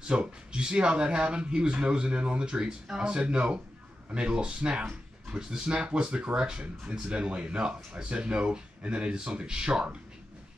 So, do you see how that happened? He was nosing in on the treats. I Oh. said no. I made a little snap, which the snap was the correction, incidentally enough. I said no, and then I did something sharp,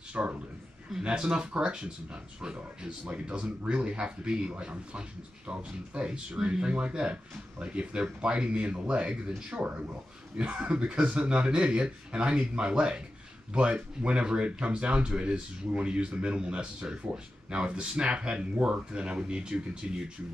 startled him. And that's enough correction sometimes for a dog. It's like it doesn't really have to be like I'm punching dogs in the face or anything mm-hmm. like that. Like if they're biting me in the leg, then sure I will, you know, because I'm not an idiot and I need my leg. But whenever it comes down to it, is we want to use the minimal necessary force. Now, if the snap hadn't worked, then I would need to continue to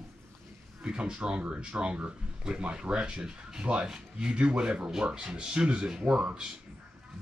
become stronger and stronger with my correction. But you do whatever works, and as soon as it works,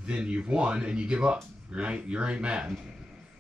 then you've won and you give up. You ain't you ain't mad.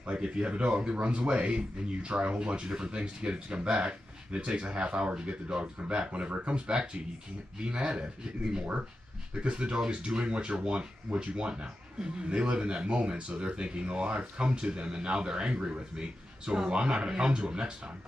Like if you have a dog that runs away and you try a whole bunch of different things to get it to come back, and it takes a half hour to get the dog to come back. Whenever it comes back to you, you can't be mad at it anymore because the dog is doing what you want what you want now. And they live in that moment, so they're thinking, "Oh, I've come to them, and now they're angry with me, so Oh, I'm not going to yeah. come to them next time."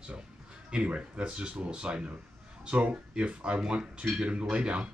So, anyway, that's just a little side note. So, if I want to get him to lay down,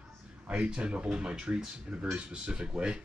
I tend to hold my treats in a very specific way.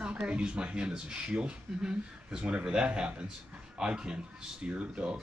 I use my hand as a shield Mm-hmm. because whenever that happens, I can steer the dog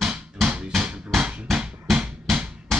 in all these different directions,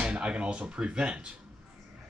and I can also prevent.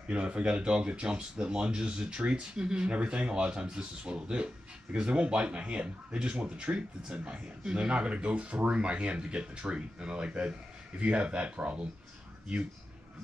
You know, if I got a dog that jumps, that lunges at treats and Mm-hmm. everything, a lot of times this is what it'll do because they won't bite my hand. They just want the treat that's in my hand. And they're Mhm. not going to go through my hand to get the treat. And I like that. If you have that problem, you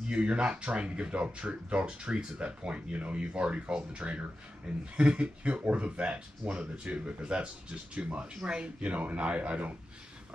you you're not trying to give dog tre- dogs treats at that point. You know, you've already called the trainer and or the vet, one of the two, because that's just too much Right. you know, and I, I don't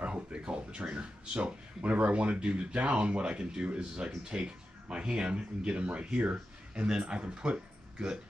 I hope they call it the trainer. So whenever I want to do the down, what I can do is, is I can take my hand and get them right here, and then I can put good.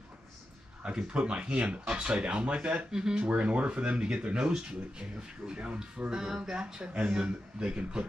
I can put my hand upside down like that, Mhm. to where in order for them to get their nose to it, they have to go down further, Oh, gotcha. and yeah. then they can put.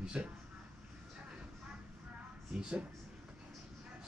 You sit. Sit.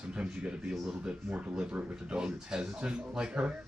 Sometimes you got to be a little bit more deliberate with a dog that's hesitant, like her.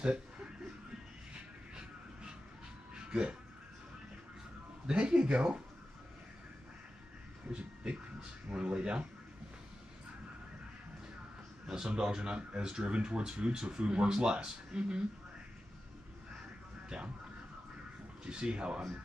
Sit. Good. There you go. Here's a big piece. You want to lay down? Now, some dogs are not as driven towards food, so food works less. Mhm. Down. Do you see how I'm,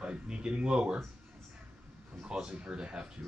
by me getting lower, I'm causing her to have to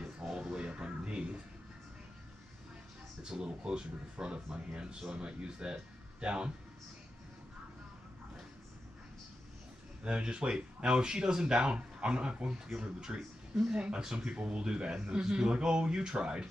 get all the way up underneath. It's a little closer to the front of my hand, so I might use that down. And then just wait. Now, if she doesn't down, I'm not going to give her the treat. Okay. Like some people will do that and they'll just be Mhm. like, "Oh, you tried."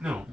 No,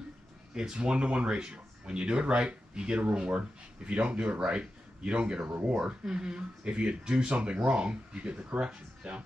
it's one to one ratio. When you do it right, you get a reward. If you don't do it right, you don't get a reward. Mhm. If you do something wrong, you get the correction. Down.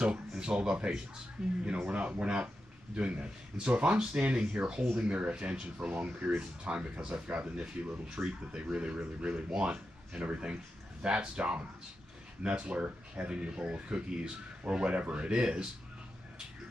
So it's all about patience. Mhm. You know, we're not we're not doing that. And so if I'm standing here holding their attention for a long periods of time because I've got the nifty little treat that they really, really, really want and everything, that's dominance. And that's where having a bowl of cookies or whatever it is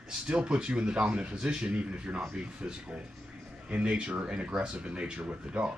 still puts you in the dominant position even if you're not being physical in nature and aggressive in nature with the dog.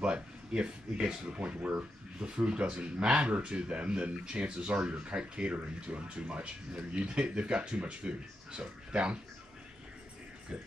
But if it gets to the point where the food doesn't matter to them, then chances are you're catering to them too much. You, they've got too much food. So down. Good.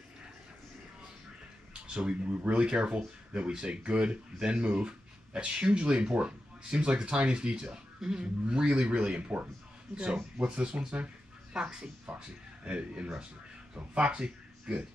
So we, we're really careful that we say good, then move. That's hugely important. Seems like the tiniest detail. Mhm. Really, really important. Okay. So what's this one's name? Foxy. Foxy uh, in wrestling. So Foxy, good.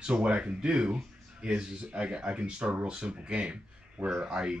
So what I can do is, is I, I can start a real simple game where I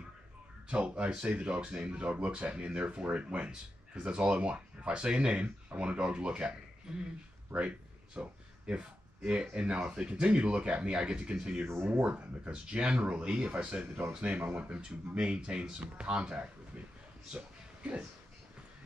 tell I say the dog's name, the dog looks at me, and therefore it wins because that's all I want. If I say a name, I want a dog to look at me, Mhm. right? So if it, and now if they continue to look at me, I get to continue to reward them because generally, if I say the dog's name, I want them to maintain some contact with me. So good.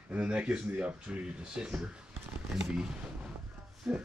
And then that gives me the opportunity to sit here and be good.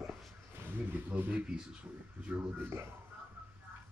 I'm gonna get little big pieces for you because you're a little bit.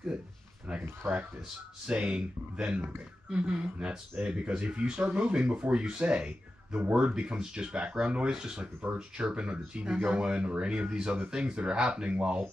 Good. And I can practice saying then moving. Mhm. And that's uh, because if you start moving before you say, the word becomes just background noise, just like the birds chirping or the TV Uh-huh. going or any of these other things that are happening while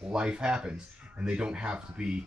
life happens, and they don't have to be,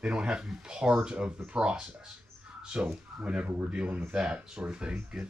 they don't have to be part of the process. So whenever we're dealing with that sort of thing, good.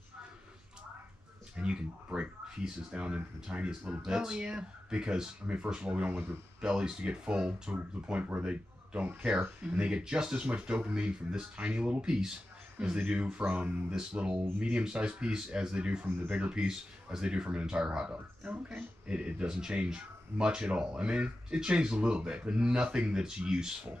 And you can break pieces down into the tiniest little bits Oh yeah. because I mean, first of all, we don't want the bellies to get full to the point where they don't care, and they get just as much dopamine from this tiny little piece as they do from this little medium-sized piece, as they do from the bigger piece, as they do from an entire hot dog. Oh, okay. It, it doesn't change much at all. I mean, it changed a little bit, but nothing that's useful.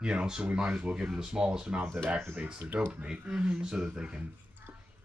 You know, so we might as well give them the smallest amount that activates their dopamine, Mhm. so that they can,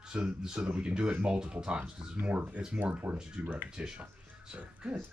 so so that we can do it multiple times because it's more it's more important to do repetition. So good.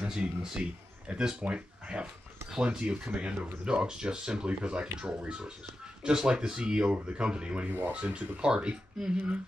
And so you can see at this point I have plenty of command over the dogs just simply because I control resources. Just like the CEO of the company when he walks into the party, Mhm.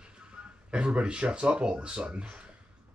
everybody shuts up all of a sudden.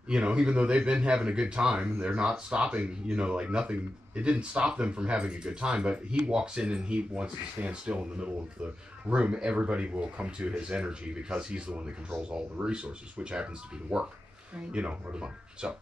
You know, even though they've been having a good time, they're not stopping, you know, like nothing it didn't stop them from having a good time, but he walks in and he wants to stand still in the middle of the room. Everybody will come to his energy because he's the one that controls all the resources, which happens to be the work Right. you know, or the money. So,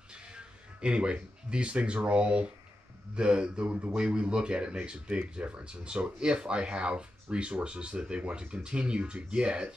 anyway, these things are all the, the the way we look at it makes a big difference. And so, if I have resources that they want to continue to get,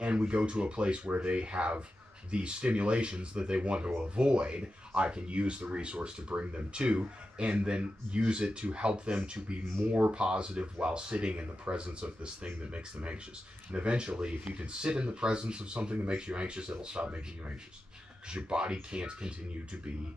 and we go to a place where they have the stimulations that they want to avoid, I can use the resource to bring them to, and then use it to help them to be more positive while sitting in the presence of this thing that makes them anxious. And eventually, if you can sit in the presence of something that makes you anxious, it'll stop making you anxious because your body can't continue to be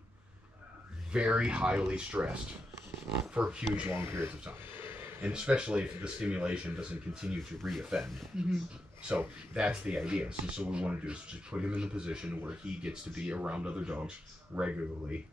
very highly stressed for huge long periods of time. and especially if the stimulation doesn't continue to reoffend. Mhm. So that's the idea. So, so what we want to do is just put him in the position where he gets to be around other dogs regularly,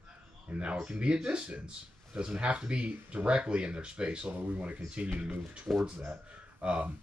and now it can be a distance. It Doesn't have to be directly in their space, although we want to continue to move towards that. Um,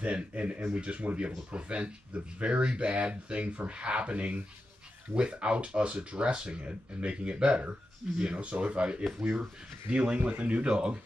then and and we just want to be able to prevent the very bad thing from happening without us addressing it and making it better. You know, so if I if we were dealing with a new dog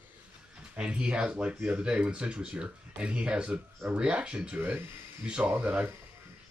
and he has like the other day when Cinch was here and he has a, a reaction to it, you saw that I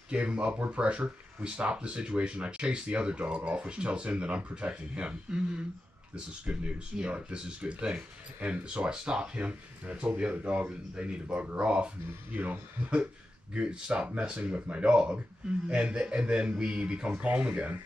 gave him upward pressure. We stopped the situation. I chased the other dog off, which tells him that I'm protecting him. Mhm. This is good news. You know, like this is a good thing. And so I stopped him and I told the other dog that they need to bugger off and you know stop messing with my dog. Mhm. And th- and then we become calm again.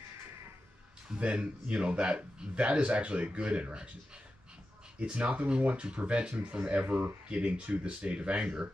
Then you know that that is actually a good interaction. It's not that we want to prevent him from ever getting to the state of anger.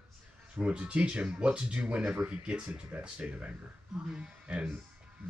We want to teach him what to do whenever he gets into that state of anger. Mhm. And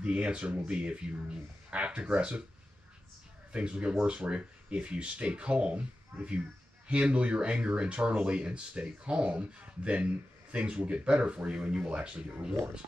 the answer will be if you act aggressive, things will get worse for you. If you stay calm, if you handle your anger internally and stay calm, then things will get better for you and you will actually get rewards.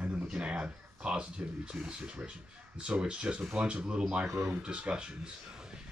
And then we can add positivity to the situation. And so it's just a bunch of little micro discussions.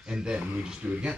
And then we just do it again.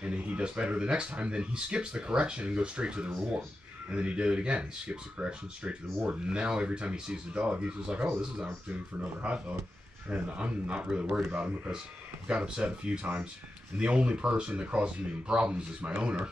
And he does better the next time, then he skips the correction and goes straight to the reward. And then he did it again. He skips the correction straight to the reward. And now every time he sees the dog, he's just like, oh, this is an opportunity for another hot dog. And I'm not really worried about him because I've got upset a few times. And the only person that causes me problems is my owner.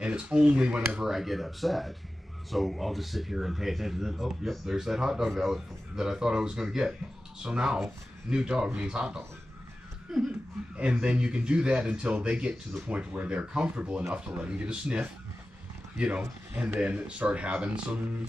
And it's only whenever I get upset. So I'll just sit here and pay attention. Then, oh, yep, there's that hot dog that, I- that I thought I was going to get. So now, new dog means hot dog. and then you can do that until they get to the point where they're comfortable enough to let them get a sniff, you know, and then start having some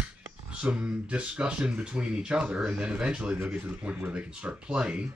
some discussion between each other, and then eventually they'll get to the point where they can start playing,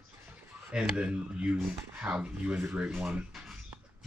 and then you have you integrate one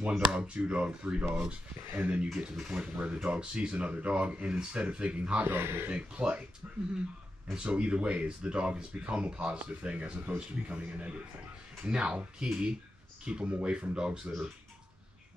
one dog, two dog, three dogs, and then you get to the point where the dog sees another dog, and instead of thinking hot dog, they think play. Mhm. And so either way, is the dog has become a positive thing as opposed to becoming a negative thing. Now, key, keep them away from dogs that are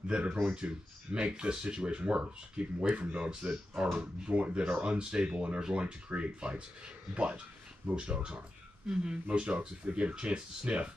that are going to make this situation worse. Keep them away from dogs that are going that are unstable and are going to create fights. But most dogs aren't. Mhm. Most dogs, if they get a chance to sniff,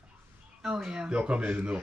Oh yeah. they'll come in and they'll,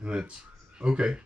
and that's okay.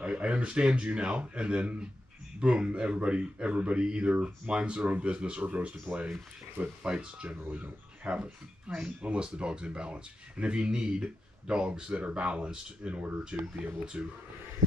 I, I understand you now, and then boom, everybody everybody either minds their own business or goes to playing, but fights generally don't happen Right. unless the dog's in balance. And if you need dogs that are balanced in order to be able to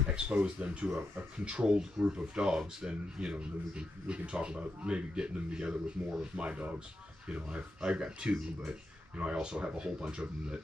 expose them to a, a controlled group of dogs, then you know then we can we can talk about maybe getting them together with more of my dogs. You know, I've I've got two, but you know I also have a whole bunch of them that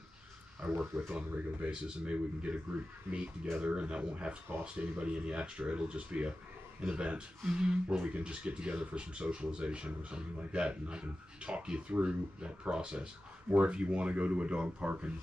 I work with on a regular basis, and maybe we can get a group meet together, and that won't have to cost anybody any extra. It'll just be a an event Mhm. where we can just get together for some socialization or something like that, and I can talk you through that process. Or if you want to go to a dog park and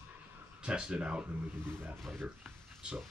test it out, then we can do that later. So,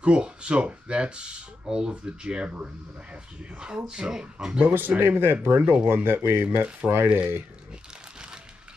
cool. So that's all of the jabbering that I have to do. So, Okay. I'm- What was the I- name of that Brindle one that we met Friday?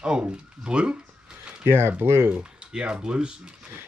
Oh, Blue. Yeah, Blue. Yeah, Blue's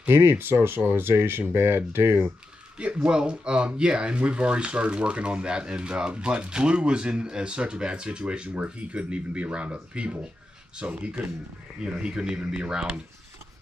He needs socialization bad too. Yeah, well, um, yeah, and we've already started working on that. And uh, but Blue was in uh, such a bad situation where he couldn't even be around other people, so he couldn't, you know, he couldn't even be around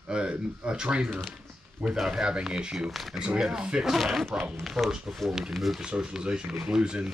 uh, a trainer without having issue. And so we had to fix that problem first before we can move to socialization. But Blue's in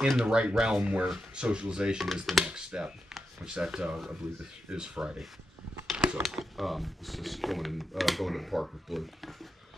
in the right realm where socialization is the next step, which that uh, I believe is, is Friday. So um, this is going in, uh, going to the park with Blue.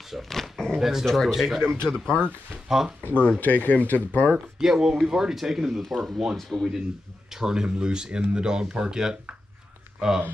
So We're gonna stuff try goes taking him to the park. Huh? We're gonna take him to the park. Yeah, well, we've already taken him to the park once, but we didn't turn him loose in the dog park yet. Um,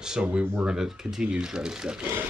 so we, we're gonna continue to try to step to that.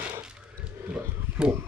But cool.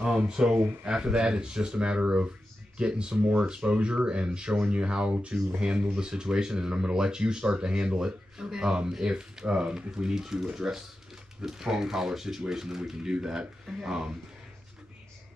Um, so after that, it's just a matter of getting some more exposure and showing you how to handle the situation, and I'm gonna let you start to handle it. Okay. Um, if um, if we need to address the prong collar situation, then we can do that. okay. Um,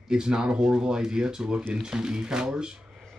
it's not a horrible idea to look into e-collars.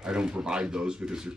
I don't provide those because they're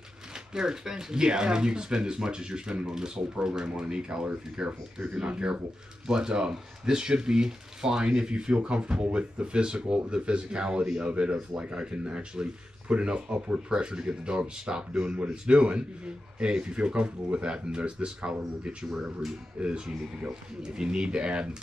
They're expensive. yeah, I mean, you can spend as much as you're spending on this whole program on an e-collar if you're careful, if you're not careful. But um, this should be fine if you feel comfortable with the physical, the physicality of it, of like I can actually put enough upward pressure to get the dog to stop doing what it's doing. And if you feel comfortable with that, then there's this collar will get you wherever it is you need to go. If you need to add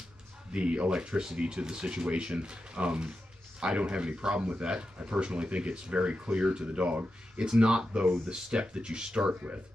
the electricity to the situation, um, I don't have any problem with that. I personally think it's very clear to the dog. It's not, though, the step that you start with.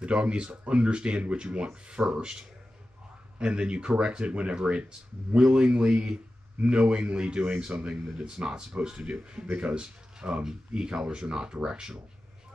The dog needs to understand what you want first, and then you correct it whenever it's willingly, knowingly doing something that it's not supposed to do, because um, e-collars are not directional.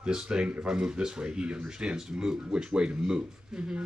This thing, if I move this way, he understands to move, which way to move.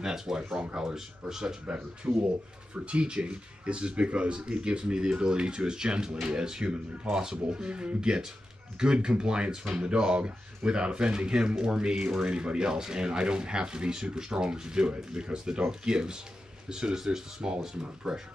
That's why prong collars are such a better tool for teaching. This is because it gives me the ability to, as gently as humanly possible, get good compliance from the dog without offending him or me or anybody else. And I don't have to be super strong to do it because the dog gives as soon as there's the smallest amount of pressure.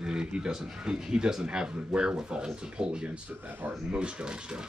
And he doesn't. He, he doesn't have the wherewithal to pull against it that hard, and most dogs don't.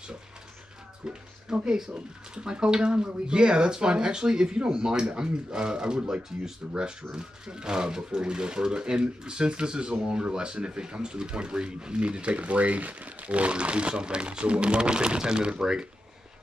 So, cool. Okay, so put my coat on where we go. Yeah, that's fine. Actually, if you don't mind, I'm uh, I would like to use the restroom uh, before we go further. And since this is a longer lesson, if it comes to the point where you need to take a break or do something, so why don't we take a ten minute break,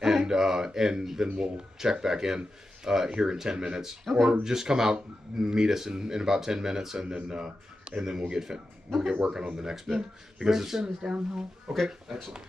and uh, and then we'll check back in uh, here in ten minutes, or just come out and meet us in, in about ten minutes, and then uh, and then we'll get fin- we'll get working on the next bit because it's Restroom is down hall. okay. Excellent.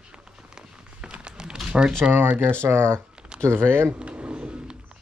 All right, so I guess uh, to the van.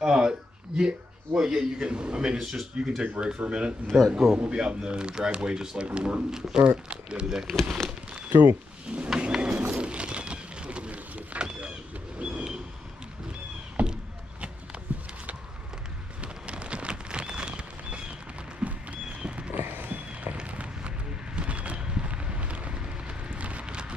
Uh, yeah. Well, yeah, you can. I mean, it's just you can take a break for a minute, and then Alright, we'll, cool. we'll be out in the driveway just like we were All right, the other day. cool.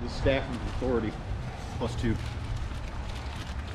The staff of authority plus two.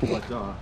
But uh,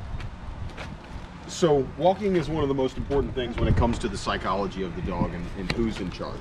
so walking is one of the most important things when it comes to the psychology of the dog and, and who's in charge,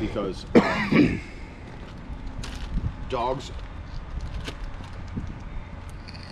because um, dogs.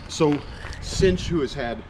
So Cinch, who has had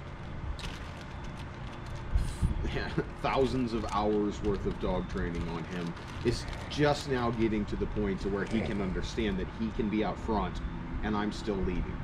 thousands of hours worth of dog training on him is just now getting to the point to where he can understand that he can be out front and I'm still leading.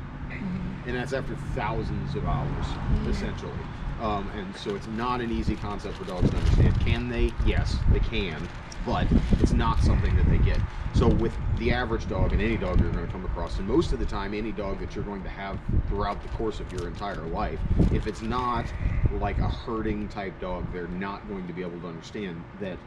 And that's after thousands of hours, essentially. Um, and so it's not an easy concept for dogs to understand. Can they? Yes, they can, but it's not something that they get. So with the average dog and any dog you're going to come across, and most of the time, any dog that you're going to have throughout the course of your entire life, if it's not like a herding type dog, they're not going to be able to understand that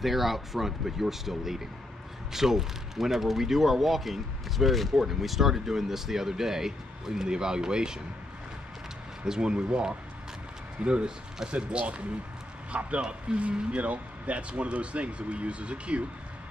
they're out front, but you're still leading. So whenever we do our walking, it's very important. And we started doing this the other day in the evaluation. Is when we walk. You notice I said walk and he popped up. Mm-hmm. You know, that's one of those things that we use as a cue.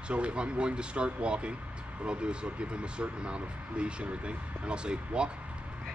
So if I'm going to start walking, what I'll do is I'll give him a certain amount of leash and everything, and I'll say walk,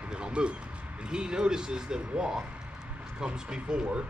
and then I'll move. And he notices that walk comes before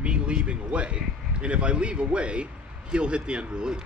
me leaving away. And if I leave away, he'll hit the end of the leash.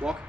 Walk.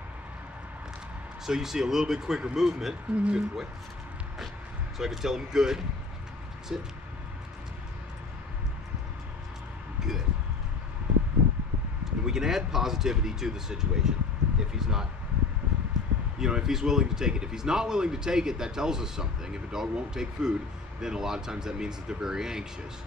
So you see a little bit quicker movement. Mm-hmm. Good boy. So I can tell him good. Sit. Good. And we can add positivity to the situation if he's not, you know, if he's willing to take it. If he's not willing to take it, that tells us something. If a dog won't take food, then a lot of times that means that they're very anxious.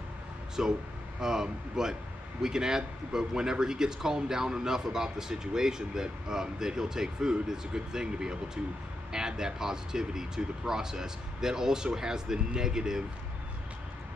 So, um, but we can add, but whenever he gets calmed down enough about the situation that um, that he'll take food, it's a good thing to be able to add that positivity to the process that also has the negative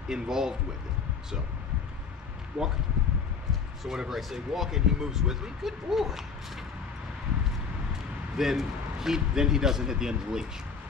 involved with it. So, walk. So whenever I say walk and he moves with me, good boy. Then he then he doesn't hit the end of the leash.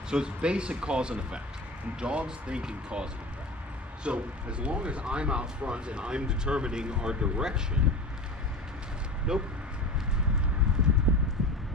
So it's basic cause and effect. And dogs think in cause and effect. So as long as I'm out front and I'm determining our direction, nope.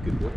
Good boy.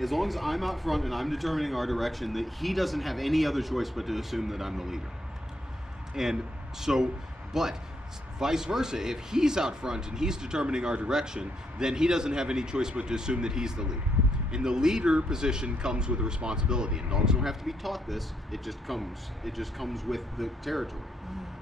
As long as I'm out front and I'm determining our direction, that he doesn't have any other choice but to assume that I'm the leader. And so, but vice versa, if he's out front and he's determining our direction, then he doesn't have any choice but to assume that he's the leader. And the leader position comes with a responsibility, and dogs don't have to be taught this. It just comes. It just comes with the territory.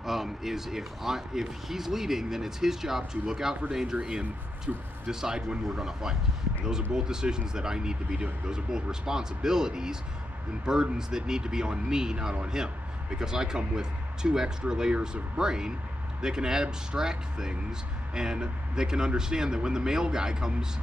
Um, is if I if he's leading, then it's his job to look out for danger and to decide when we're going to fight. And those are both decisions that I need to be doing. Those are both responsibilities and burdens that need to be on me, not on him, because I come with two extra layers of brain that can abstract things and they can understand that when the mail guy comes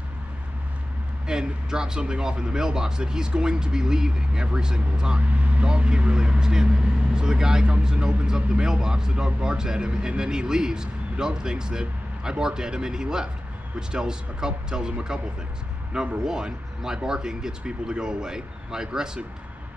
and drops something off in the mailbox that he's going to be leaving every single time. Dog can't really understand that. So the guy comes and opens up the mailbox, the dog barks at him, and then he leaves. The dog thinks that I barked at him and he left, which tells a couple tells him a couple things. Number one, my barking gets people to go away. My aggressive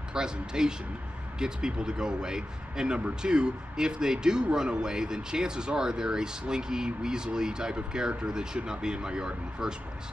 presentation gets people to go away. And number two, if they do run away, then chances are they're a slinky, weaselly type of character that should not be in my yard in the first place.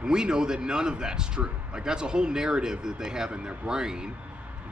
And we know that none of that's true. Like that's a whole narrative that they have in their brain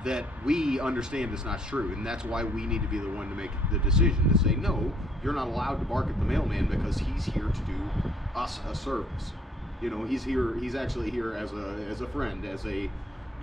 that we understand is not true. And that's why we need to be the one to make the decision to say, no, you're not allowed to bark at the mailman because he's here to do us a service. You know, he's here. He's actually here as a as a friend, as a,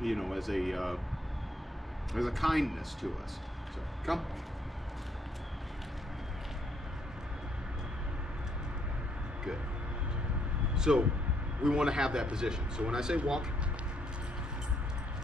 you know, as a uh, as a kindness to us. So come. Good. So we want to have that position. So when I say walk,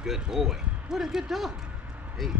good boy. What a good dog. Hey.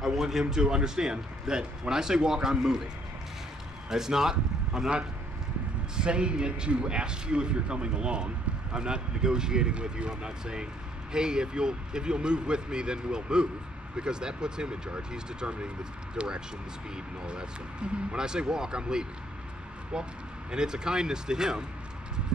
I want him to understand that when I say walk, I'm moving. It's not, I'm not saying it to ask you if you're coming along. I'm not negotiating with you. I'm not saying, hey, if you'll if you'll move with me, then we'll move. Because that puts him in charge. He's determining the direction, the speed, and all that stuff. Mm-hmm. When I say walk, I'm leaving. Walk. And it's a kindness to him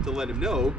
to let him know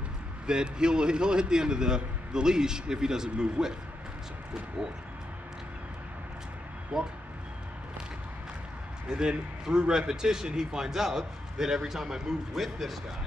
that he'll he'll hit the end of the, the leash if he doesn't move with. So good boy. Walk. And then through repetition, he finds out that every time I move with this guy,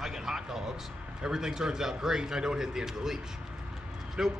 I get hot dogs. Everything turns out great, and I don't hit the end of the leash. Nope.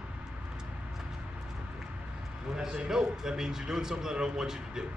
When I say nope, that means you're doing something I don't want you to do,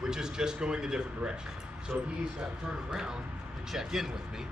which is just going a different direction. So he's got to turn around and check in with me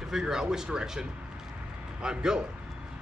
to figure out which direction I'm going.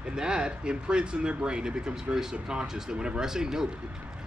And that imprints in their brain. It becomes very subconscious that whenever I say nope,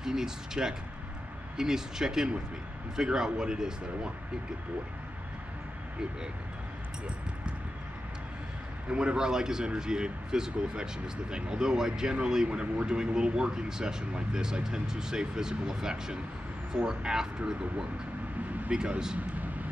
he needs to check. He needs to check in with me and figure out what it is that I want. Good boy. Good boy. Yeah. And whenever I like his energy, physical affection is the thing. Although I generally, whenever we're doing a little working session like this, I tend to say physical affection for after the work because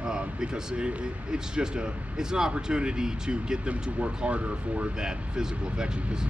uh, because it, it, it's just a it's an opportunity to get them to work harder for that physical affection. Because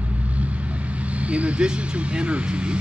in addition to energy,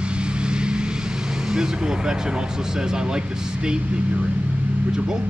physical affection also says I like the state that you're in, which are both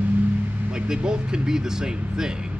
like they both can be the same thing,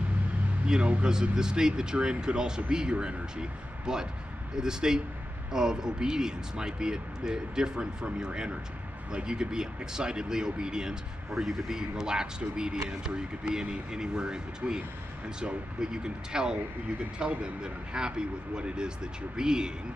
you know, because the state that you're in could also be your energy, but the state of obedience might be a, a different from your energy. Like you could be excitedly obedient, or you could be relaxed obedient, or you could be any anywhere in between. And so, but you can tell you can tell them that I'm happy with what it is that you're being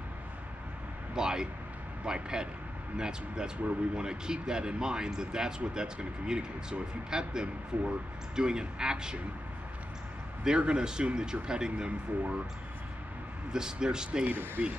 by by petting. And that's that's where we want to keep that in mind that that's what that's going to communicate. So if you pet them for doing an action, they're going to assume that you're petting them for this their state of being,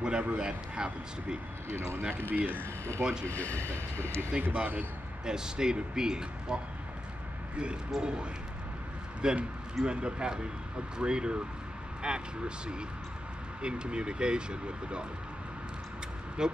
whatever that happens to be. You know, and that can be a, a bunch of different things. But if you think about it as state of being, well, good boy, then you end up having a greater accuracy in communication with the dog. Nope.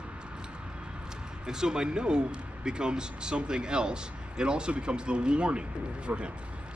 And so my no becomes something else. It also becomes the warning for him.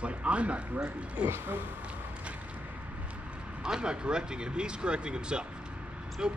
It's like, I'm not correcting him. Nope. I'm not correcting him. He's correcting himself. Nope.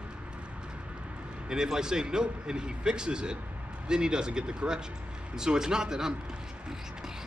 And if I say nope and he fixes it, then he doesn't get the correction. And so it's not that I'm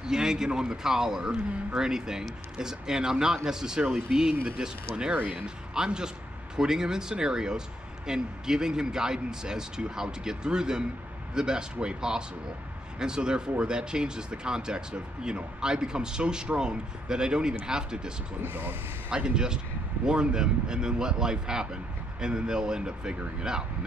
yanking on the collar mm-hmm. or anything, it's, and I'm not necessarily being the disciplinarian. I'm just putting him in scenarios and giving him guidance as to how to get through them the best way possible. And so therefore that changes the context of, you know, I become so strong that I don't even have to discipline the dog. I can just warn them and then let life happen and then they'll end up figuring it out. And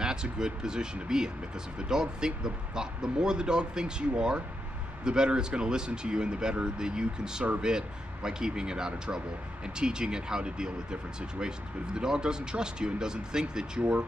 that's a good position to be in because if the dog think the the more the dog thinks you are, the better it's going to listen to you and the better that you can serve it by keeping it out of trouble and teaching it how to deal with different situations. But if the dog doesn't trust you and doesn't think that you're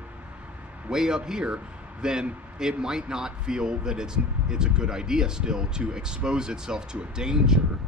way up here, then it might not feel that it's it's a good idea still to expose itself to a danger,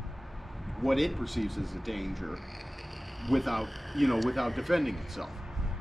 what it perceives as a danger, without you know without defending itself,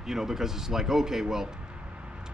you know because it's like okay well,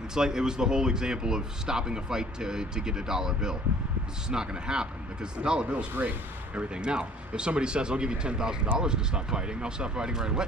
it's like it was the whole example of stopping a fight to to get a dollar bill. It's not going to happen because the dollar bill is great, everything. Now if somebody says I'll give you ten thousand dollars to stop fighting, I'll stop fighting right away.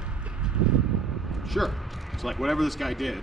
Sure, it's like whatever this guy did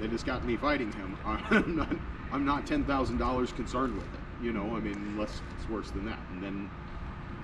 that has got me fighting him. I'm not, I'm not ten thousand dollars concerned with it. You know, I mean, unless it's worse than that, and then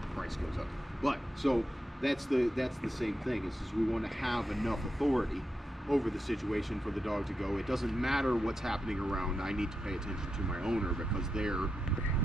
the price goes up. But so that's the that's the same thing. Is, is we want to have enough authority over the situation for the dog to go. It doesn't matter what's happening around. I need to pay attention to my owner because they're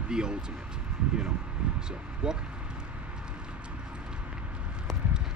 the ultimate. You know. So walk.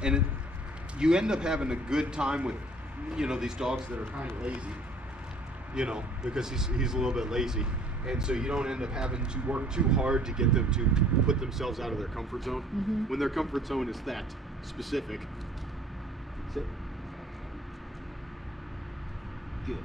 And it, you end up having a good time with you know these dogs that are kind of lazy you know because he's he's a little bit lazy. And so you don't end up having to work too hard to get them to put themselves out of their comfort zone. Mhm. when their comfort zone is that specific. Sit. Good.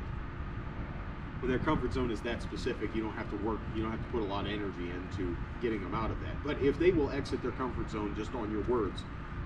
When their comfort zone is that specific you don't have to work you don't have to put a lot of energy into getting them out of that. But if they will exit their comfort zone just on your words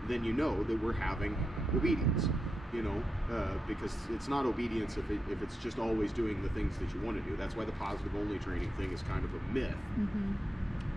then you know that we're having obedience you know uh, because it's not obedience if, it, if it's just always doing the things that you want to do that's why the positive only training thing is kind of a myth Mhm.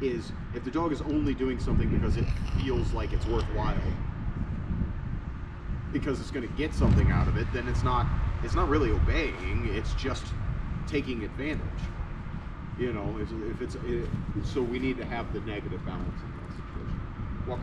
is if the dog is only doing something because it feels like it's worthwhile because it's going to get something out of it then it's not it's not really obeying it's just taking advantage you know if, if it's it, so we need to have the negative balance in that situation Walk.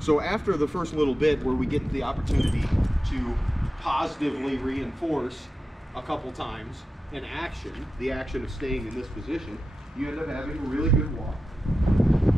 So after the first little bit where we get the opportunity to positively reinforce a couple times an action the action of staying in this position you end up having a really good walk.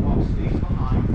While stays behind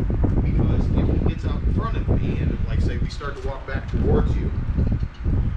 because if he gets out in front of me and like say we start to walk back towards you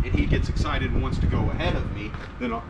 and he gets excited and wants to go ahead of me then I'll,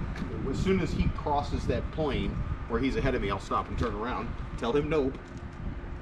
as soon as he crosses that plane where he's ahead of me I'll stop and turn around tell him nope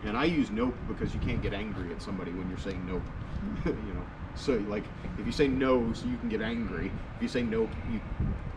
and I use nope because you can't get angry at somebody when you're saying nope you know so like if you say no so you can get angry if you say nope you,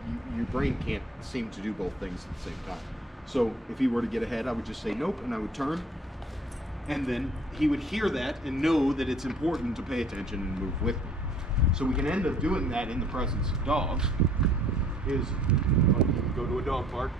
you your brain can't seem to do both things at the same time so if he were to get ahead I would just say nope and I would turn and then he would hear that and know that it's important to pay attention and move with me. So we can end up doing that in the presence of dogs. Is like you can go to a dog park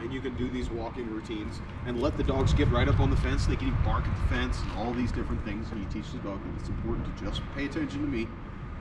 and you can do these walking routines and let the dogs get right up on the fence. They can even bark at the fence and all these different things. And you teach the dog that it's important to just pay attention to me,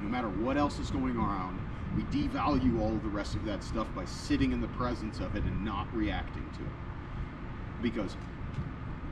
no matter what else is going around. We devalue all of the rest of that stuff by sitting in the presence of it and not reacting to it. Because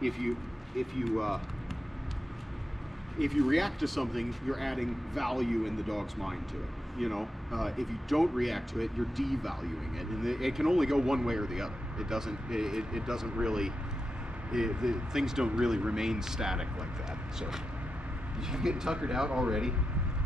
if you if you uh, if you react to something, you're adding value in the dog's mind to it. You know, uh, if you don't react to it, you're devaluing it, and it, it can only go one way or the other. It doesn't. It, it, it doesn't really. It, the, things don't really remain static like that. So, you're getting tuckered out already?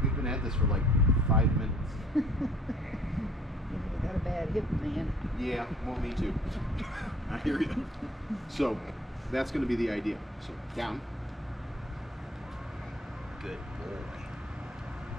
We've been at this for like five minutes. I got a bad hip, man. Yeah, well, me too. I hear you. So, that's going to be the idea. So, down. Good boy.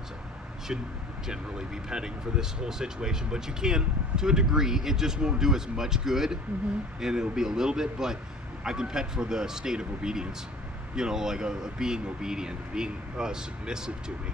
So, shouldn't generally be petting for this whole situation, but you can to a degree. It just won't do as much good, Mm-hmm. and it'll be a little bit, but I can pet for the state of obedience. You know, like a, of being obedient, being uh, submissive to me.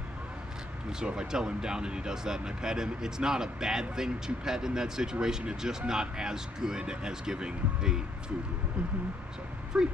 And so if I tell him down and he does that and I pet him, it's not a bad thing to pet in that situation. It's just not as good as giving a food reward. Mhm. So free.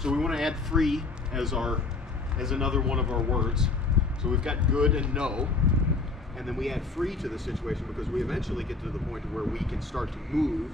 So we want to add free as our as another one of our words. So we've got good and no, and then we add free to the situation because we eventually get to the point where we can start to move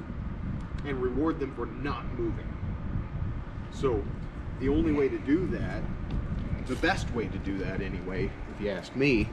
and reward them for not moving. So the only way to do that, the best way to do that anyway, if you ask me,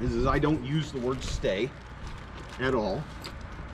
is, is I don't use the word stay at all.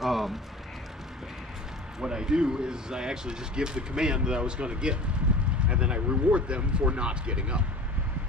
Um, what I do is I actually just give the command that I was going to give, and then I reward them for not getting up.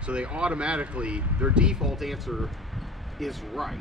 So they automatically, their default answer is right,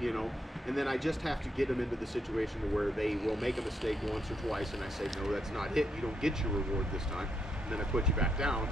you know. And then I just have to get them into the situation to where they will make a mistake once or twice, and I say, no, that's not it. You don't get your reward this time. And then I put you back down,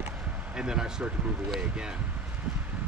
and then I start to move away again.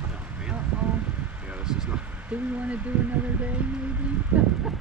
Oh, man. Uh-oh. Yeah, this is not. Do we want to do another day, maybe?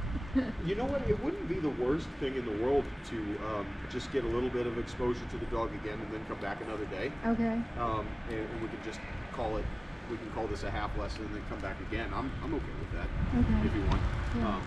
You know what? It wouldn't be the worst thing in the world to um, just get a little bit of exposure to the dog again, and then come back another day. okay. Um, and, and we can just call it. We can call this a half lesson, and then come back again. I'm I'm okay with that Okay. if you want. Yeah. Um,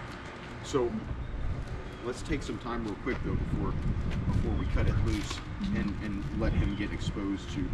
so let's take some time real quick though before before we cut it loose and and let him get exposed to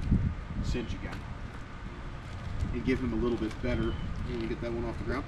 cinch again, and give him a little bit better. Can you get that one off the ground?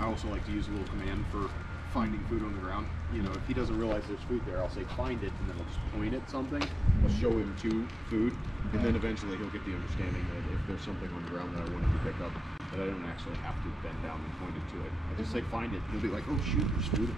I also like to use a little command for finding food on the ground. You know, if he doesn't realize there's food there, I'll say find it, and then I'll just point at something. I'll show him to food, and then eventually he'll get the understanding that if there's something on the ground that I want him to pick up, that I don't actually have to bend down and point it to it. I just say find it. He'll be like, oh shoot, there's food.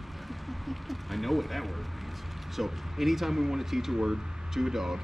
I know what that word means. So anytime we want to teach a word to a dog,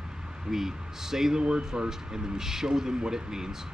we say the word first, and then we show them what it means.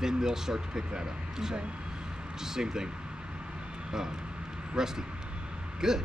Then they'll start to pick that up. So, Okay. just same thing. Uh, Rusty. Good.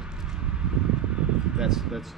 That's that's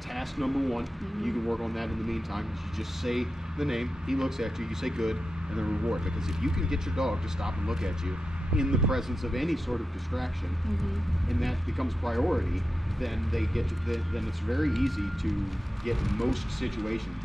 task number one. You can work on that in the meantime. You just say the name. He looks at you. You say good, and then reward. Because if you can get your dog to stop and look at you in the presence of any sort of distraction, Mm-hmm. and that becomes priority, then they get to, then, then it's very easy to get most situations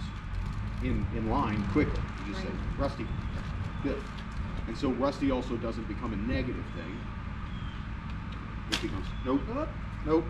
in in line quickly. You just say Rusty. Good. And so Rusty also doesn't become a negative thing. Nope, nope,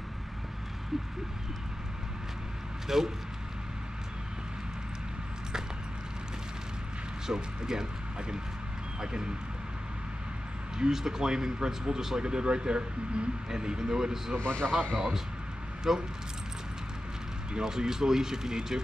nope. So again, I can I can use the claiming principle just like I did right there. Mm-hmm. And even though it is a bunch of hot dogs, nope. You can also use the leash if you need to.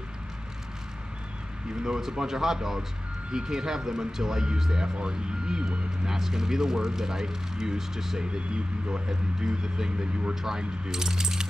Even though it's a bunch of hot dogs, he can't have them until I use the F R E E word. And that's going to be the word that I use to say that you can go ahead and do the thing that you were trying to do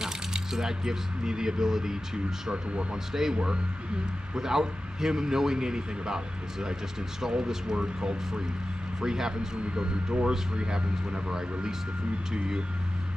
now. So that gives me the ability to start to work on stay work mm-hmm. without him knowing anything about it. Is that I just install this word called free. Free happens when we go through doors. Free happens whenever I release the food to you.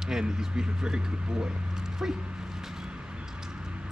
And he's being a very good boy. Free.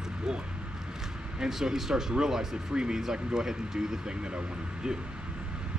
Good boy. And so he starts to realize that free means I can go ahead and do the thing that I want him to do.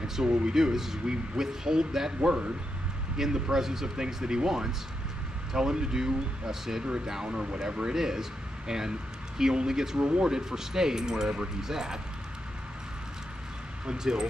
And so what we do is, is we withhold that word in the presence of things that he wants, tell him to do a sit or a down or whatever it is, and he only gets rewarded for staying wherever he's at until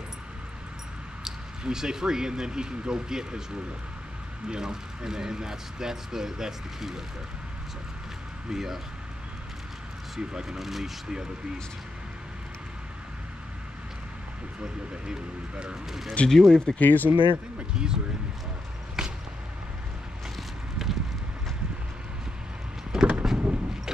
we say free, and then he can go get his reward. You know, and and that's that's the that's the key right there. So me uh, see if I can unleash the other beast. Hopefully he'll behave a little better. I don't think I- Did you leave the keys in there? I think my keys are in the car.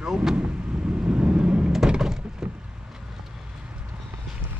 Nope.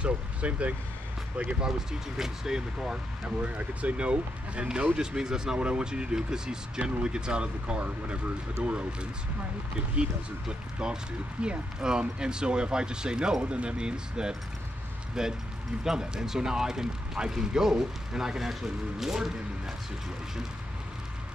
So, same thing. Like if I was teaching him to stay in the car, I could say no, and no just means that's not what I want you to do because he generally gets out of the car whenever a door opens. Right. If he doesn't, but dogs do. Yeah. Um, and so if I just say no, then that means that that you've done that. And so now I can I can go and I can actually reward him in that situation.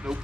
Nope.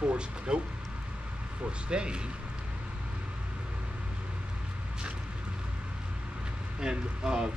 For nope. For staying. And uh,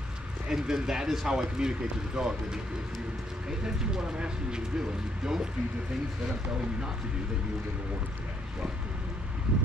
and then that is how I communicate to the dog that if, if you pay attention to what I'm asking you to do and you don't do the things that I'm telling you not to do, then you will get rewarded for that as well.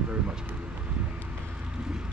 Very much get rewarded for that. You get.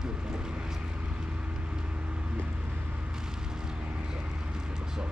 So, get myself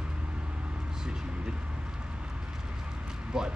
situated. But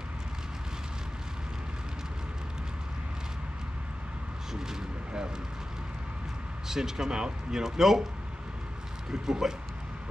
so we end up having cinch come out, you know, nope. Good boy.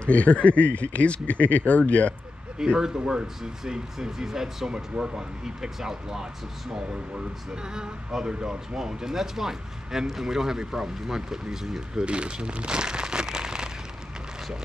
He, he's he heard you. He heard the words since, he, since he's had so much work on him. He picks out lots of smaller words that Uh-huh. other dogs won't, and that's fine. And and we don't have any problems. You mind putting these in your hoodie or something? So.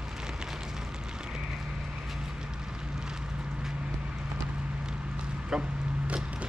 Come.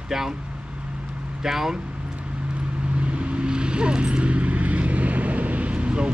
Down. Down. So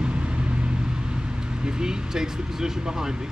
if he takes the position behind me,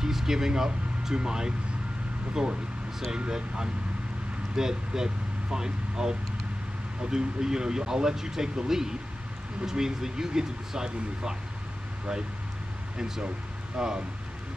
he's giving up to my authority, He's saying that I'm that that fine. I'll I'll do you know I'll let you take the lead, which means that you get to decide when we fight, right? And so um,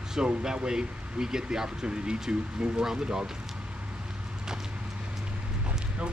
so that way we get the opportunity to move around the dog. Nope.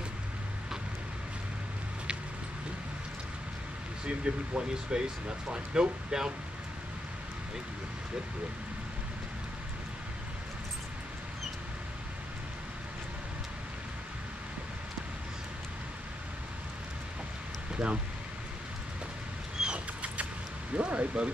You see him giving plenty of space, and that's fine. Nope, down. Thank you. Good boy. Down. You're all right, buddy.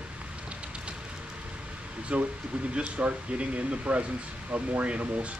And so if we can just start getting in the presence of more animals,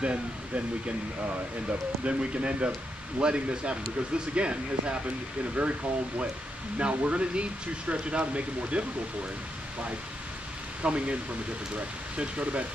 then then we can uh, end up then we can end up letting this happen because this again has happened in a very calm way. Now we're going to need to stretch it out and make it more difficult for him by coming in from a different direction. Cinch, go to bed.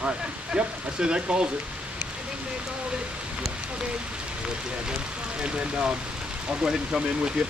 All right. Yep. I say that calls it. I think they called it. Okay. And then um, I'll go ahead and come in with you.